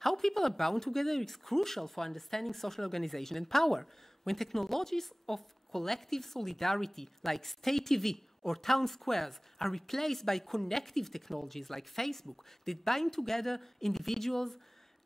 How people are bound together is crucial for understanding social organization and power. When technologies of collective solidarity like state TV or town squares are replaced by connective technologies like Facebook that bind together individuals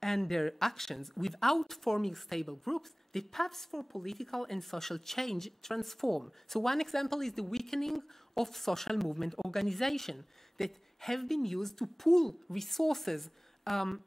and their actions without forming stable groups, the paths for political and social change transform. So one example is the weakening of social movement organization that have been used to pool resources um,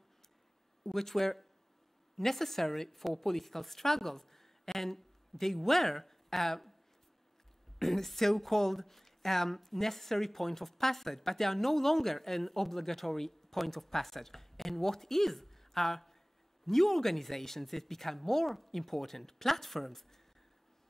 which were necessary for political struggles. And they were uh, so-called um, necessary point of passage, but they are no longer an obligatory point of passage. And what is are new organizations that become more important, platforms.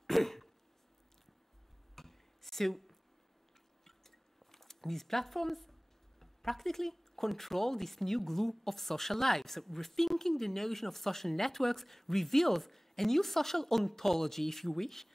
so these platforms practically control this new glue of social life. So rethinking the notion of social networks reveals a new social ontology, if you wish,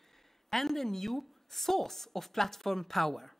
and a new source of platform power.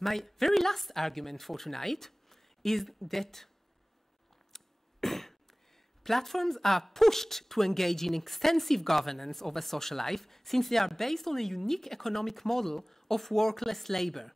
My very last argument for tonight is that Platforms are pushed to engage in extensive governance of a social life since they are based on a unique economic model of workless labor.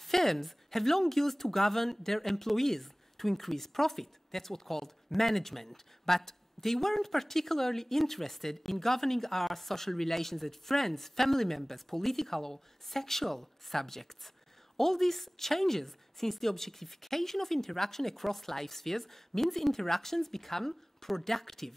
Firms have long used to govern their employees to increase profit. That's what's called management. But they weren't particularly interested in governing our social relations with friends, family members, political or sexual subjects. All these changes since the objectification of interaction across life spheres means interactions become productive.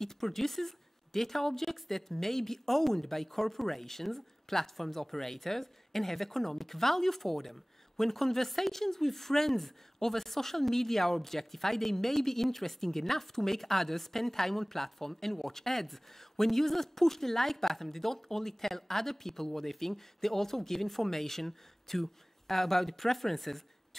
It produces data objects that may be owned by corporations, platforms operators, and have economic value for them. When conversations with friends over social media are objectified, they may be interesting enough to make others spend time on platform and watch ads. When users push the like button, they don't only tell other people what they think, they also give information to uh, about the preferences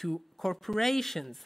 to corporations.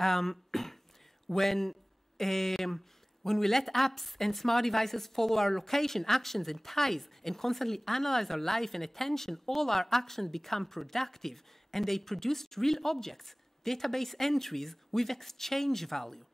Um, when, um, when we let apps and smart devices follow our location, actions, and ties, and constantly analyze our life and attention, all our actions become productive and they produce real objects, database entries with exchange value.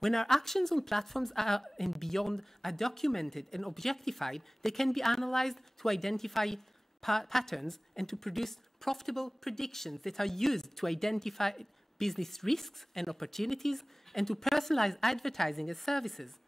When our actions on platforms are, and beyond are documented and objectified, they can be analyzed to identify pa patterns and to produce profitable predictions that are used to identify business risks and opportunities and to personalize advertising and services.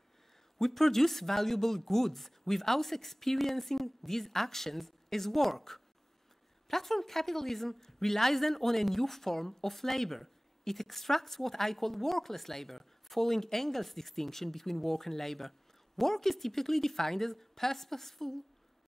We produce valuable goods without experiencing these actions as work. Platform capitalism relies then on a new form of labor. It extracts what I call workless labor, following Engels' distinction between work and labor. Work is typically defined as purposeful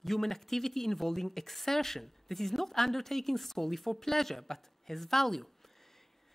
human activity involving exertion that is not undertaken solely for pleasure but has value.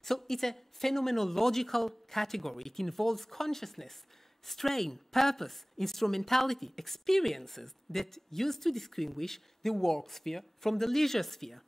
So it's a phenomenological category. It involves consciousness, strain, purpose, instrumentality, experiences that used to distinguish the work sphere from the leisure sphere.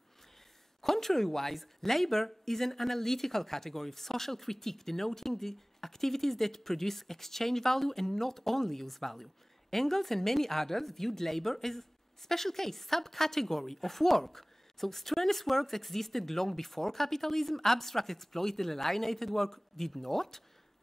Contrariwise, labor is an analytical category of social critique denoting the activities that produce exchange value and not only use value. Engels and many others viewed labor as special case, subcategory of work. So strenuous works existed long before capitalism, abstract exploited alienated work did not,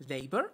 labor,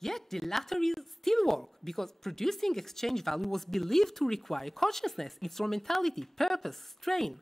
yet the latter is still work because producing exchange value was believed to require consciousness, instrumentality, purpose, strain.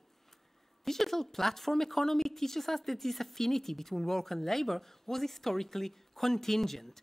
Digital platform economy teaches us that this affinity between work and labor was historically contingent.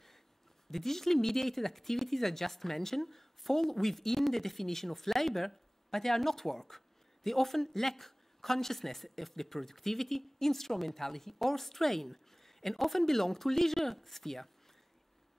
The digitally mediated activities I just mentioned fall within the definition of labor, but they are not work. They often lack consciousness of the productivity, instrumentality, or strain, and often belong to leisure sphere.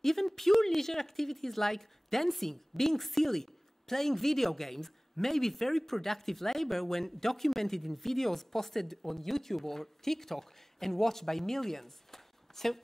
Even pure leisure activities like dancing, being silly, playing video games may be very productive labor when documented in videos posted on YouTube or TikTok and watched by millions. So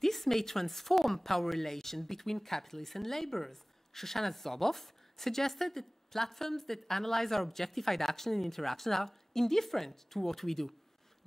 this may transform power relations between capitalists and laborers. Shoshana Zuboff suggested that platforms that analyze our objectified action and interaction are indifferent to what we do.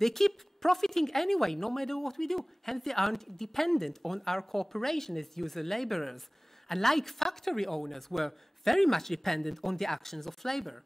They keep profiting anyway, no matter what we do. Hence, they aren't dependent on our cooperation as user laborers. Unlike factory owners, were very much dependent on the actions of labor.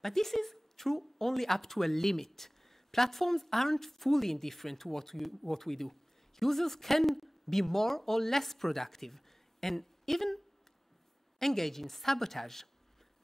But this is true only up to a limit. Platforms aren't fully indifferent to what we, what we do. Users can be more or less productive and even engage in sabotage.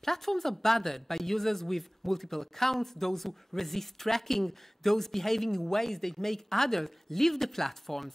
Platforms are bothered by users with multiple accounts, those who resist tracking, those behaving in ways that make others leave the platforms.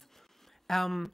Um,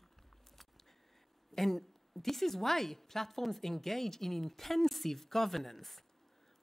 and this is why platforms engage in intensive governance.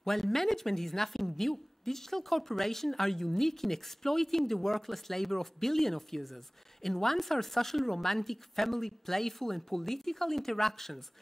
While management is nothing new, digital corporations are unique in exploiting the workless labor of billions of users. And once our social, romantic, family, playful, and political interactions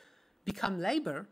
become labor,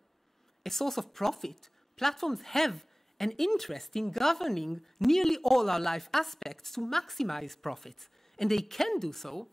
a source of profit, platforms have an interest in governing nearly all our life aspects to maximize profits. And they can do so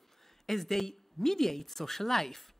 as they mediate social life.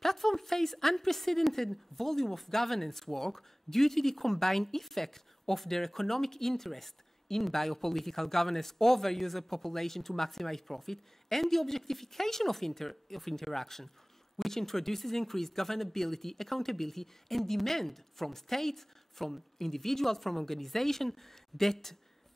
Platforms face unprecedented volume of governance work due to the combined effect of their economic interest in biopolitical governance over user population to maximize profit and the objectification of, inter of interaction, which introduces increased governability, accountability, and demand from states, from individuals, from organizations that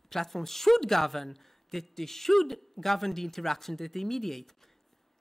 platforms should govern, that they should govern the interaction that they mediate.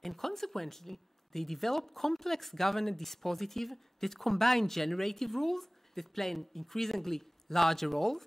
And consequently, they develop complex governance dispositive that combine generative rules that play an increasingly larger role,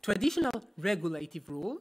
traditional regulative rule,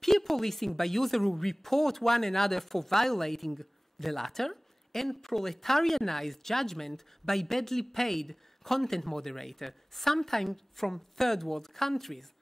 peer policing by users who report one another for violating the latter, and proletarianized judgment by badly paid content moderator, sometimes from third world countries.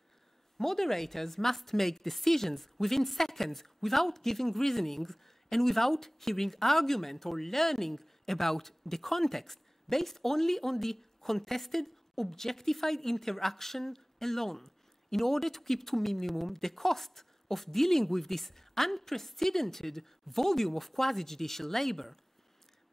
Moderators must make decisions within seconds without giving reasonings and without hearing argument or learning about the context, based only on the contested, objectified interaction alone, in order to keep to minimum the cost of dealing with this unprecedented volume of quasi judicial labor.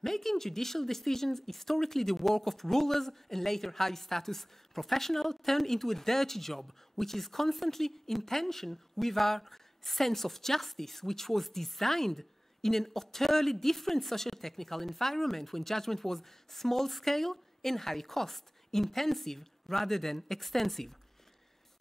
Making judicial decisions, historically the work of rulers and later high status professionals, turned into a dirty job, which is constantly in tension with our sense of justice, which was designed in an utterly different social technical environment when judgment was small scale and high cost, intensive rather than extensive.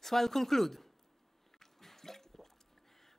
So I'll conclude.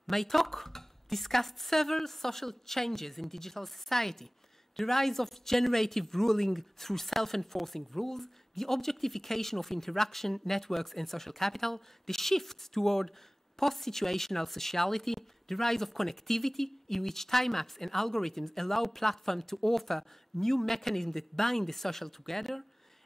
My talk discussed several social changes in digital society the rise of generative ruling through self enforcing rules, the objectification of interaction networks and social capital, the shifts toward post situational sociality, the rise of connectivity, in which time maps and algorithms allow platforms to offer new mechanisms that bind the social together,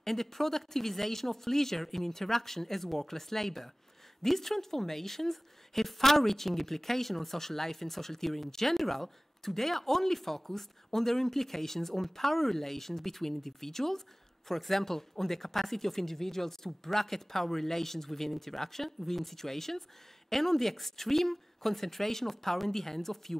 and the productivization of leisure in interaction as workless labor. These transformations have far reaching implications on social life and social theory in general. Today are only focused on their implications on power relations between individuals, for example, on the capacity of individuals to bracket power relations within interaction, within situations, and on the extreme concentration of power in the hands of few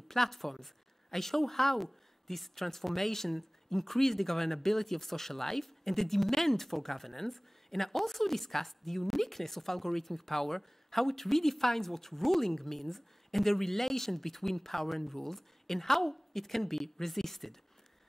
platforms. I show how these transformations increase the governability of social life and the demand for governance, and I also discussed the uniqueness of algorithmic power, how it redefines what ruling means, and the relation between power and rules, and how it can be resisted.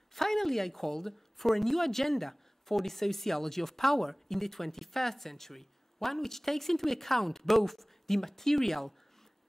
Finally, I called for a new agenda for the sociology of power in the 21st century, one which takes into account both the material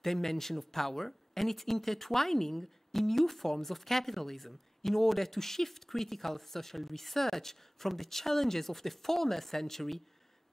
dimension of power and its intertwining in new forms of capitalism in order to shift critical social research from the challenges of the former century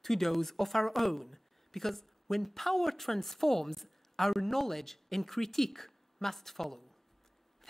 to those of our own. Because when power transforms, our knowledge and critique must follow.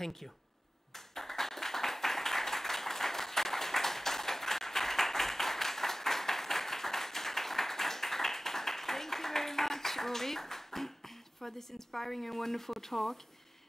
Thank you. Thank you very much, Ori, for this inspiring and wonderful talk.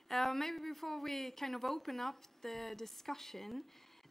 Uh, maybe before we kind of open up the discussion,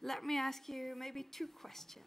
let me ask you maybe two questions.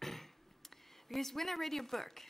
because when I read your book,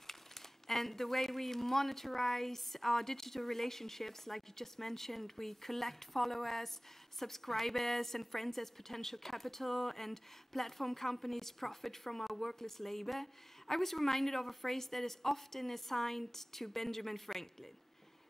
and the way we monitorize our digital relationships, like you just mentioned, we collect followers, subscribers, and friends as potential capital, and platform companies profit from our workless labor. I was reminded of a phrase that is often assigned to Benjamin Franklin.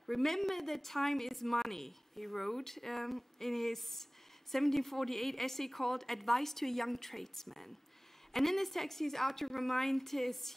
Remember that time is money, he wrote um, in his 1748 essay called Advice to a Young Tradesman. And in this text, he's out to remind his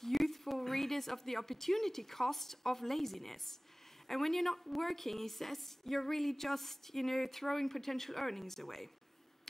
youthful readers of the opportunity cost of laziness. And when you're not working, he says, you're really just, you know, throwing potential earnings away.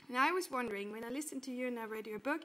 And I was wondering, when I listened to you and I read your book,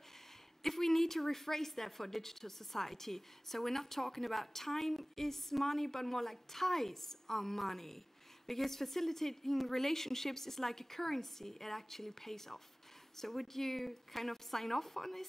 if we need to rephrase that for digital society. So we're not talking about time is money, but more like ties are money. Because facilitating relationships is like a currency, it actually pays off. So would you kind of sign off on this?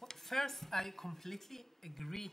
Well, first, I completely agree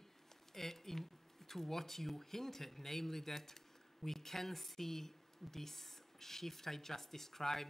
uh, in, to what you hinted, namely that we can see this shift I just described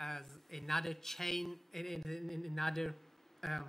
as another chain, another um,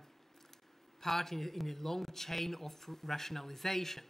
part in, in a long chain of rationalization.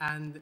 And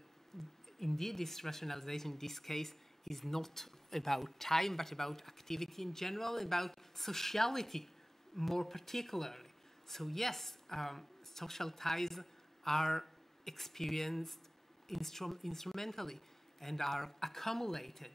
indeed, this rationalization in this case is not about time, but about activity in general, about sociality more particularly. So, yes, um, social ties are experienced instru- instrumentally and are accumulated.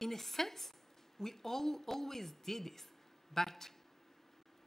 In a sense, we all always did this, but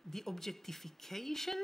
the objectification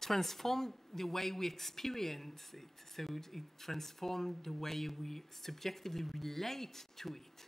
transformed the way we experience it. So it, it, transformed the way we subjectively relate to it.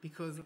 Because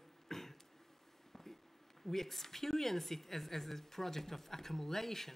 we experience it as, as a project of accumulation,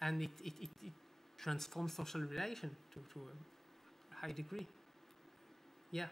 and it, it, it, it transforms social relation to, to a high degree. Yeah.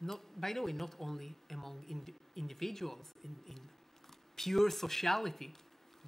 Not, by the way, not only among ind individuals in, in pure sociality,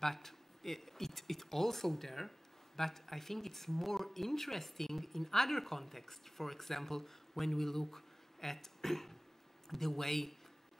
but it, it, it also there, but I think it's more interesting in other contexts. For example, when we look at the way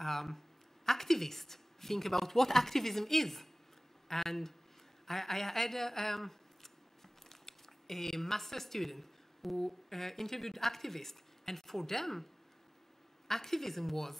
um, activists think about what activism is. And I, I had a, um, a master student who uh, interviewed activists, and for them, activism was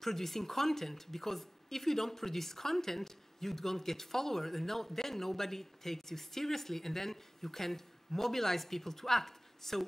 producing content because if you don't produce content, you don't get followers, and no, then nobody takes you seriously, and then you can mobilize people to act. So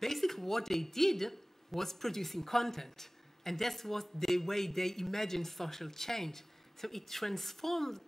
basically, what they did was producing content, and that's what the way they imagine social change. So it transforms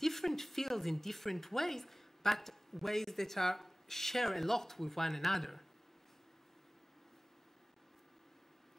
different fields in different ways, but ways that are share a lot with one another.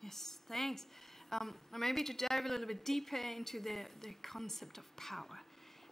Yes, thanks. Um, maybe to dive a little bit deeper into the, the concept of power.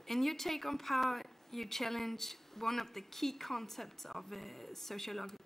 In your take on power, you challenge one of the key concepts of a sociological,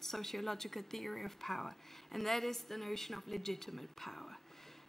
sociological theory of power, and that is the notion of legitimate power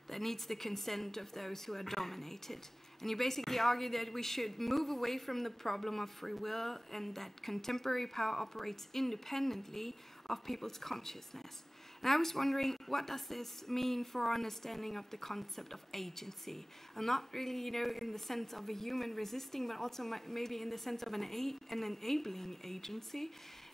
that needs the consent of those who are dominated. And you basically argue that we should move away from the problem of free will and that contemporary power operates independently of people's consciousness. And I was wondering, what does this mean for our understanding of the concept of agency? And not really, you know, in the sense of a human resisting, but also maybe in the sense of an, an enabling agency.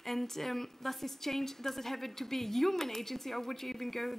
And um, does this change, does it have to be a human agency, or would you even go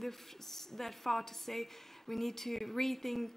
that far to say we need to rethink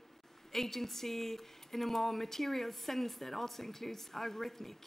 agency in a more material sense that also includes algorithmic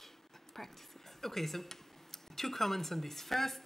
practices? Okay, so two comments on this. First,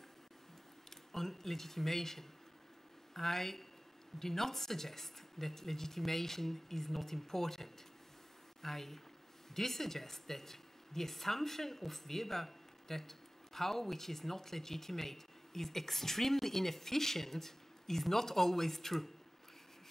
on legitimation. I do not suggest that legitimation is not important. I do suggest that the assumption of Weber that power which is not legitimate is extremely inefficient is not always true.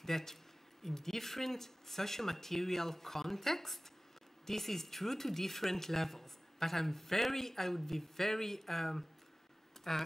That in different socio-material contexts, this is true to different levels. But I'm very, I would be very um, uh,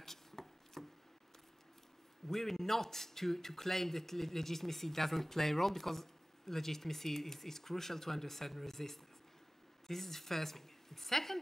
we're not to, to claim that le legitimacy doesn't play a role because legitimacy is, is crucial to understand resistance. This is the first thing. Second,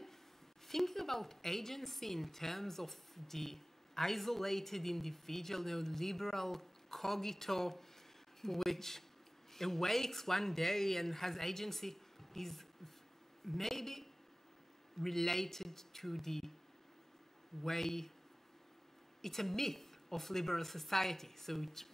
thinking about agency in terms of the isolated individual, neoliberal cogito, which awakes one day and has agency, is maybe related to the way it's a myth of liberal society. So it,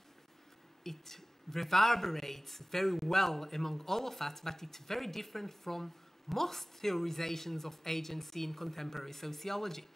it reverberates very well among all of us, but it's very different from most theorizations of agency in contemporary sociology.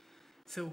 So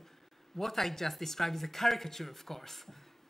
what I just described is a caricature, of course.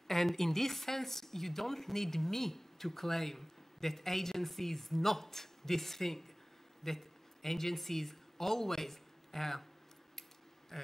And in this sense, you don't need me to claim that agency is not this thing, that agency is always a, a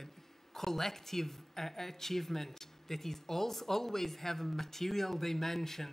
collective uh, achievement that is also always have a material dimension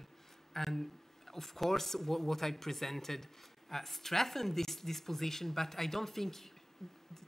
and of course what, what I presented uh, strengthened this, this position but I don't think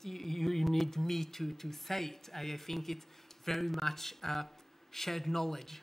you, you need me to, to say it I, I think it's very much uh, shared knowledge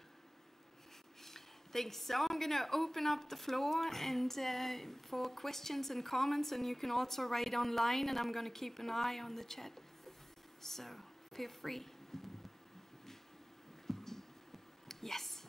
Thanks. So I'm going to open up the floor and uh, for questions and comments, and you can also write online, and I'm going to keep an eye on the chat. So feel free. Yes.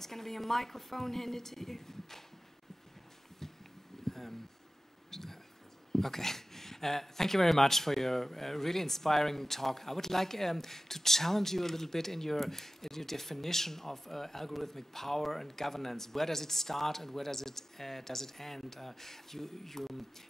There's going to be a microphone handed to you. Um, okay. Uh, thank you very much for your uh, really inspiring talk. I would like um, to challenge you a little bit in your, in your definition of uh, algorithmic power and governance. Where does it start and where does it uh, does it end? Uh, you you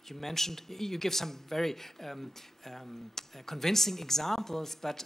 you mentioned you give some very um, um, convincing examples, but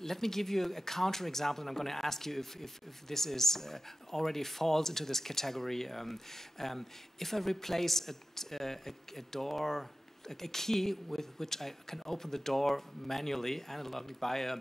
let me give you a counter example, and I'm going to ask you if, if, if this is already falls into this category. Um, um, if I replace a, a, a door a key with which I can open the door manually, analogically by a,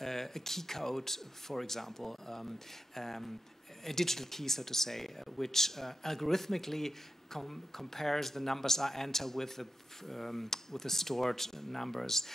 a key code, for example, um, um, a digital key, so to say, which uh, algorithmically com compares the numbers I enter with the um, with the stored numbers.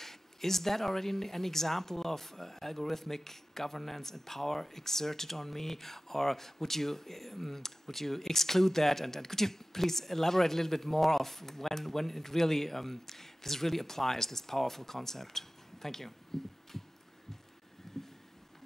Is that already an, example of uh, algorithmic governance and power exerted on me, or would you um, would you exclude that? And, and, could you please elaborate a little bit more of when when it really um, this really applies this powerful concept? Thank you.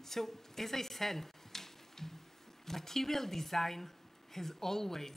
So, as I said, material design has always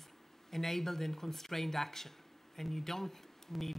enabled and constrained action, and you don't need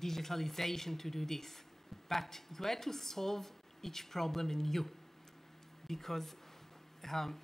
digitalization to do this. But you had to solve each problem in you, because um,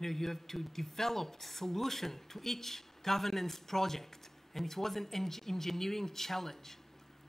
you know you have to develop solution to each governance project, and it was an eng engineering challenge.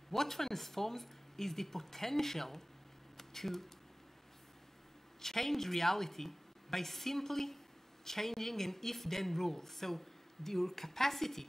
What transforms is the potential to change reality by simply changing an if-then rule. So your capacity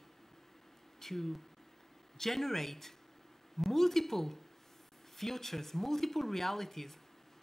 to generate multiple futures, multiple realities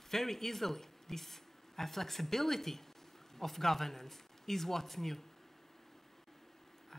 very easily. This uh, flexibility of governance is what's new.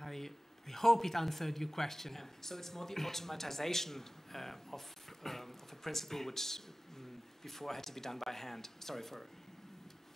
I, I hope it answered your question. Yeah. So it's more the automatization uh, of, um, of a principle which um, before had to be done by hand. Sorry for.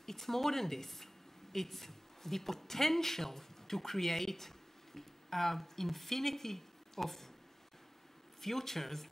It's more than this. It's the potential to create uh, infinity of futures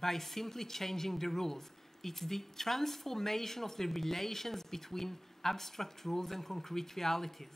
by simply changing the rules. It's the transformation of the relations between abstract rules and concrete realities.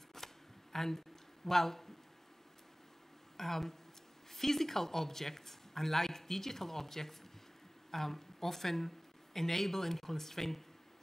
And while um, physical objects, unlike digital objects, um, often enable and constrain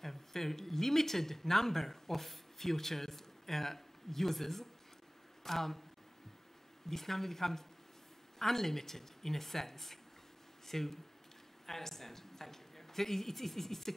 a very limited number of futures uh, users, um, this number becomes unlimited in a sense. So I understand. Thank you. So it, it, it, it's, a,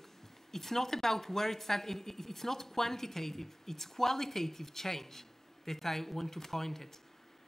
it's not about where it's at. It, it's not quantitative. It's qualitative change that I want to point at,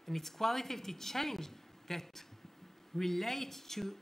and it's qualitative change that relates to,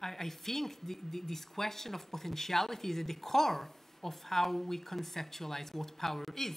I, I think, the, the, this question of potentiality is at the core of how we conceptualize what power is,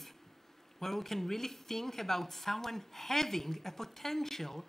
where we can really think about someone having a potential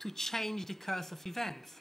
to change the course of events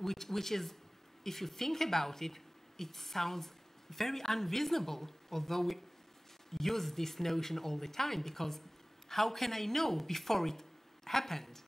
which, which is, if you think about it, it sounds very unreasonable, although we use this notion all the time, because how can I know before it happened?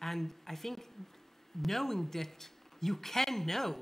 And I think knowing that you can know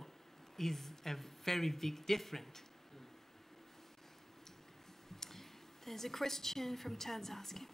is a very big difference. There's a question from Tarzowski.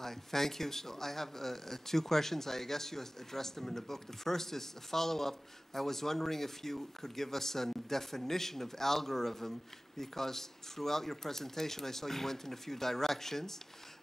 Hi, thank you. So I have uh, uh, two questions. I guess you addressed them in the book. The first is a follow-up. I was wondering if you could give us a definition of algorithm, because throughout your presentation I saw you went in a few directions.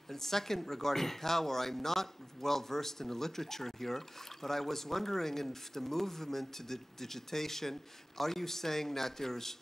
And second, regarding power, I'm not well versed in the literature here, but I was wondering in the movement to the digitation, are you saying that there's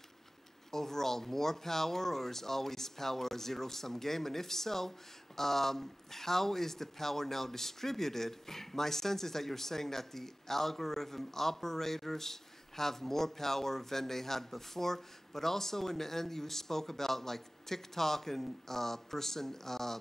overall more power, or is always power a zero-sum game? And if so, um, how is the power now distributed? My sense is that you're saying that the algorithm operators have more power than they had before, but also in the end you spoke about like TikTok and uh, person uh,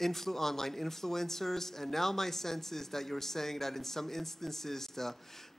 influ online influencers, and now my sense is that you're saying that in some instances the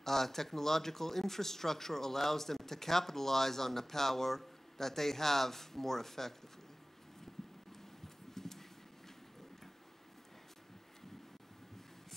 uh, technological infrastructure allows them to capitalize on the power that they have more effectively.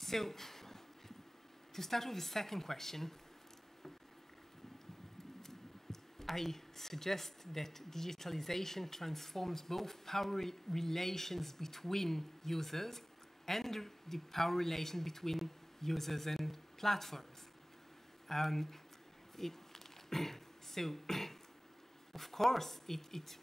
So, to start with the second question, I suggest that digitalization transforms both power relations between users and the power relation between users and platforms. Um, it, so, of course, it, it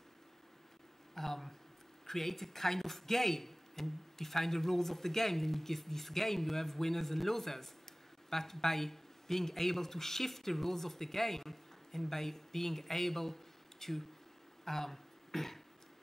um, creates a kind of game and define the rules of the game. In this game, you have winners and losers. But by being able to shift the rules of the game and by being able to, um,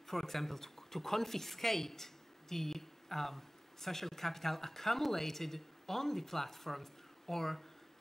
for example, to, to, confiscate the um, social capital accumulated on the platforms or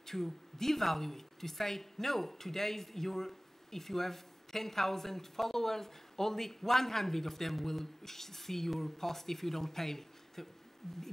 to devalue it, to say, no, today's your, if you have 10,000 followers, only 100 of them will see your post if you don't pay me. So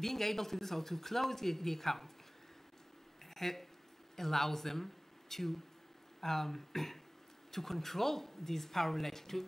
being able to do so, to close the, the account, allows them to um, to control these power relations, to,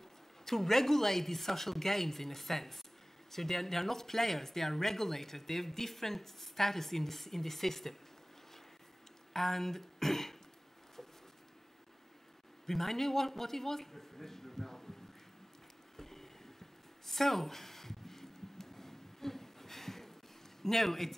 to regulate these social games in a sense. So they're, they're not players, they are regulators. They have different status in this in the system. And remind me what, what it was? So no, it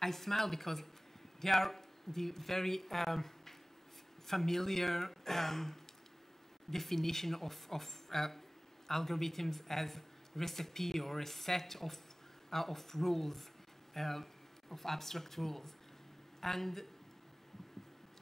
I smile because they are the very um, familiar um, definition of, of uh, algorithms as recipe or a set of, uh, of rules, uh, of abstract rules. And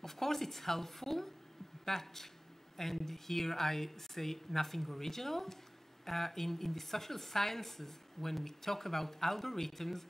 of course it's helpful, but, and here I say nothing original, uh, in, in the social sciences, when we talk about algorithms,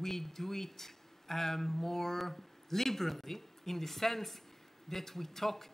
we do it um, more liberally in the sense that we talk,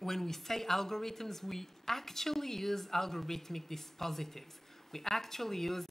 when we say algorithms, we actually use algorithmic dispositives. We actually use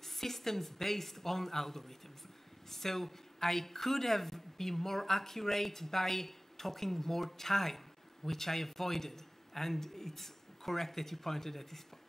systems based on algorithms. So I could have been more accurate by talking more time, which I avoided. And it's correct that you pointed at this point.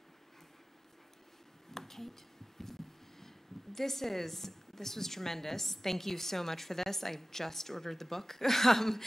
Kate? This is this was tremendous. Thank you so much for this. I just ordered the book, um,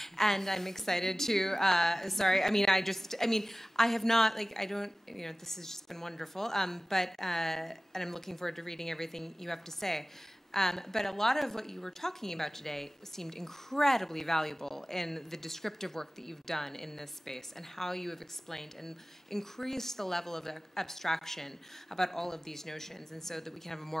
and I'm excited to. Uh, sorry, I mean, I just, I mean, I have not like I don't, you know, this has just been wonderful. Um, but uh, and I'm looking forward to reading everything you have to say. Um, but a lot of what you were talking about today seemed incredibly valuable in the descriptive work that you've done in this space and how you have explained and increased the level of abstraction about all of these notions and so that we can have a more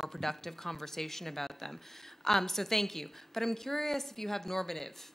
productive conversation about them. Um, so thank you. But I'm curious if you have normative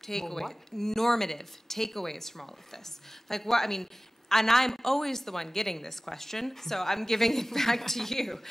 takeaways, normative takeaways from all of this. Like what, I mean, and I'm always the one getting this question, so I'm giving it back to you.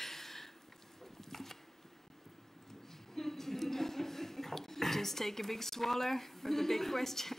Just take a big swallow for the big question.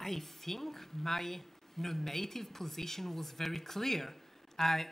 I think my normative position was very clear. I,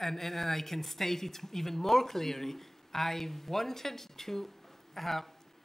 and, and I can state it even more clearly. I wanted to, uh,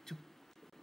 to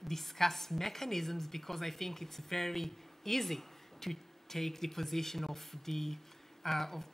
discuss mechanisms because I think it's very easy to take the position of the uh, of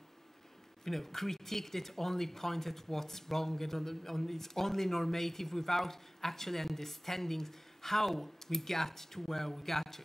you know, critique that only point at what's wrong and on, the, on it's only normative without actually understanding how we got to where we got to.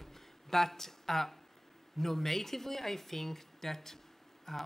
But uh, normatively, I think that uh,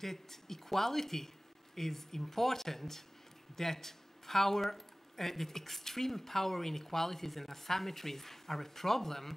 that equality is important, that power, uh, that extreme power inequalities and asymmetries are a problem,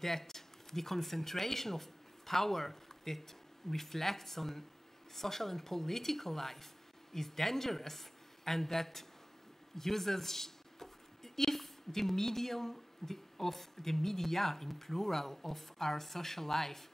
that the concentration of power that reflects on social and political life is dangerous and that users, if the medium of the media in plural of our social life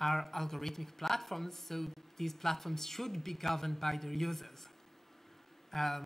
are algorithmic platforms, so these platforms should be governed by their users. Um,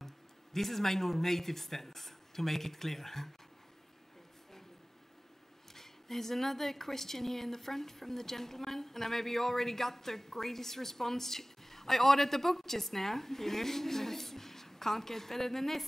this is my normative stance, to make it clear. There's another question here in the front from the gentleman, and I maybe already got the greatest response. To, I ordered the book just now. You know, can't get better than this.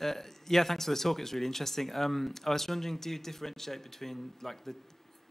Uh, yeah, thanks for the talk. It was really interesting. Um, I was wondering, do you differentiate between like the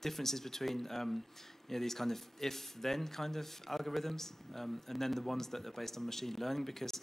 differences between um, you know these kind of if-then kind of algorithms, um, and then the ones that are based on machine learning? Because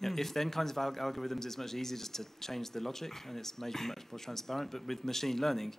you know, mm. if-then kinds of al algorithms, it's much easier just to change the logic, and it's made much more transparent. But with machine learning,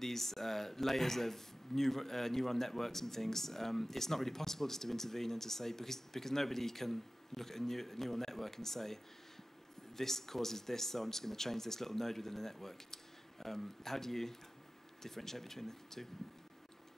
these uh, layers of uh, neuron networks and things, um, it's not really possible just to intervene and to say, because, because nobody can look at a, neu a neural network and say, this causes this, so I'm just going to change this little node within the network. Um, how do you differentiate between the two?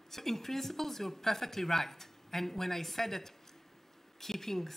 So in principles, you're perfectly right. And when I said that keeping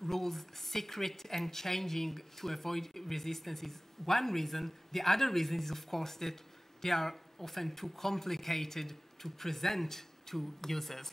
rules secret and changing to avoid resistance is one reason, the other reason is, of course, that they are often too complicated to present to users.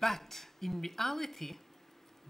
But in reality,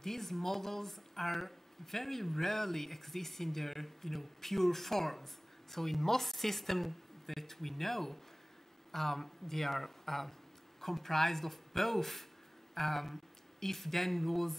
these models are very rarely exist in their you know, pure forms. So in most systems that we know, um, they are uh, comprised of both um, if-then rules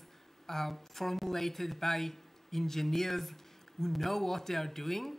uh, formulated by engineers who know what they are doing,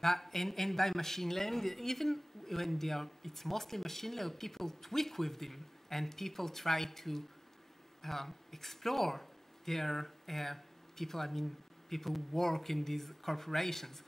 but, and, and by machine learning, even when they are, it's mostly machine learning, people tweak with them and people try to um, explore their uh, people, I mean, people work in these corporations,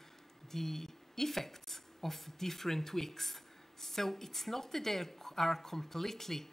the effects of different tweaks. So it's not that they are completely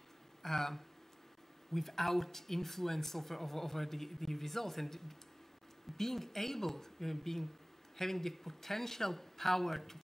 um, without influence over, over, over the, the result and being able, being having the potential power to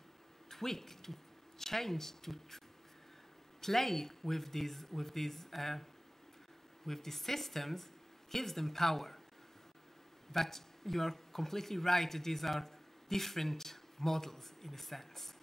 tweak, to change, to play with these with these uh, with these systems gives them power. But you are completely right these are different models in a sense.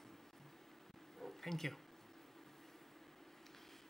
Thank you.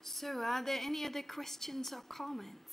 So, are there any other questions or comments?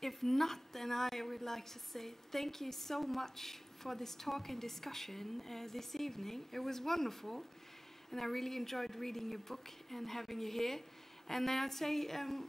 If not, then I would like to say thank you so much for this talk and discussion uh, this evening. It was wonderful, and I really enjoyed reading your book and having you here. And then I'd say um,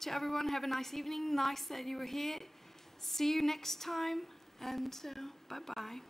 to everyone, have a nice evening. Nice that you were here. See you next time, and uh, bye bye.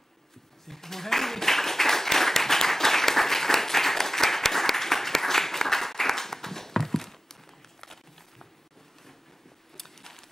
Thank you for having me.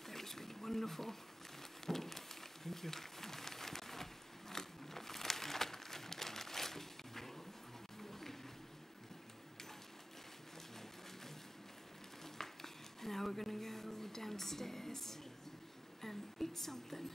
That was really wonderful. You. Now we're gonna go downstairs and eat something.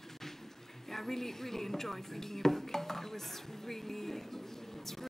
Yeah, I really, really enjoyed reading your book. It was really,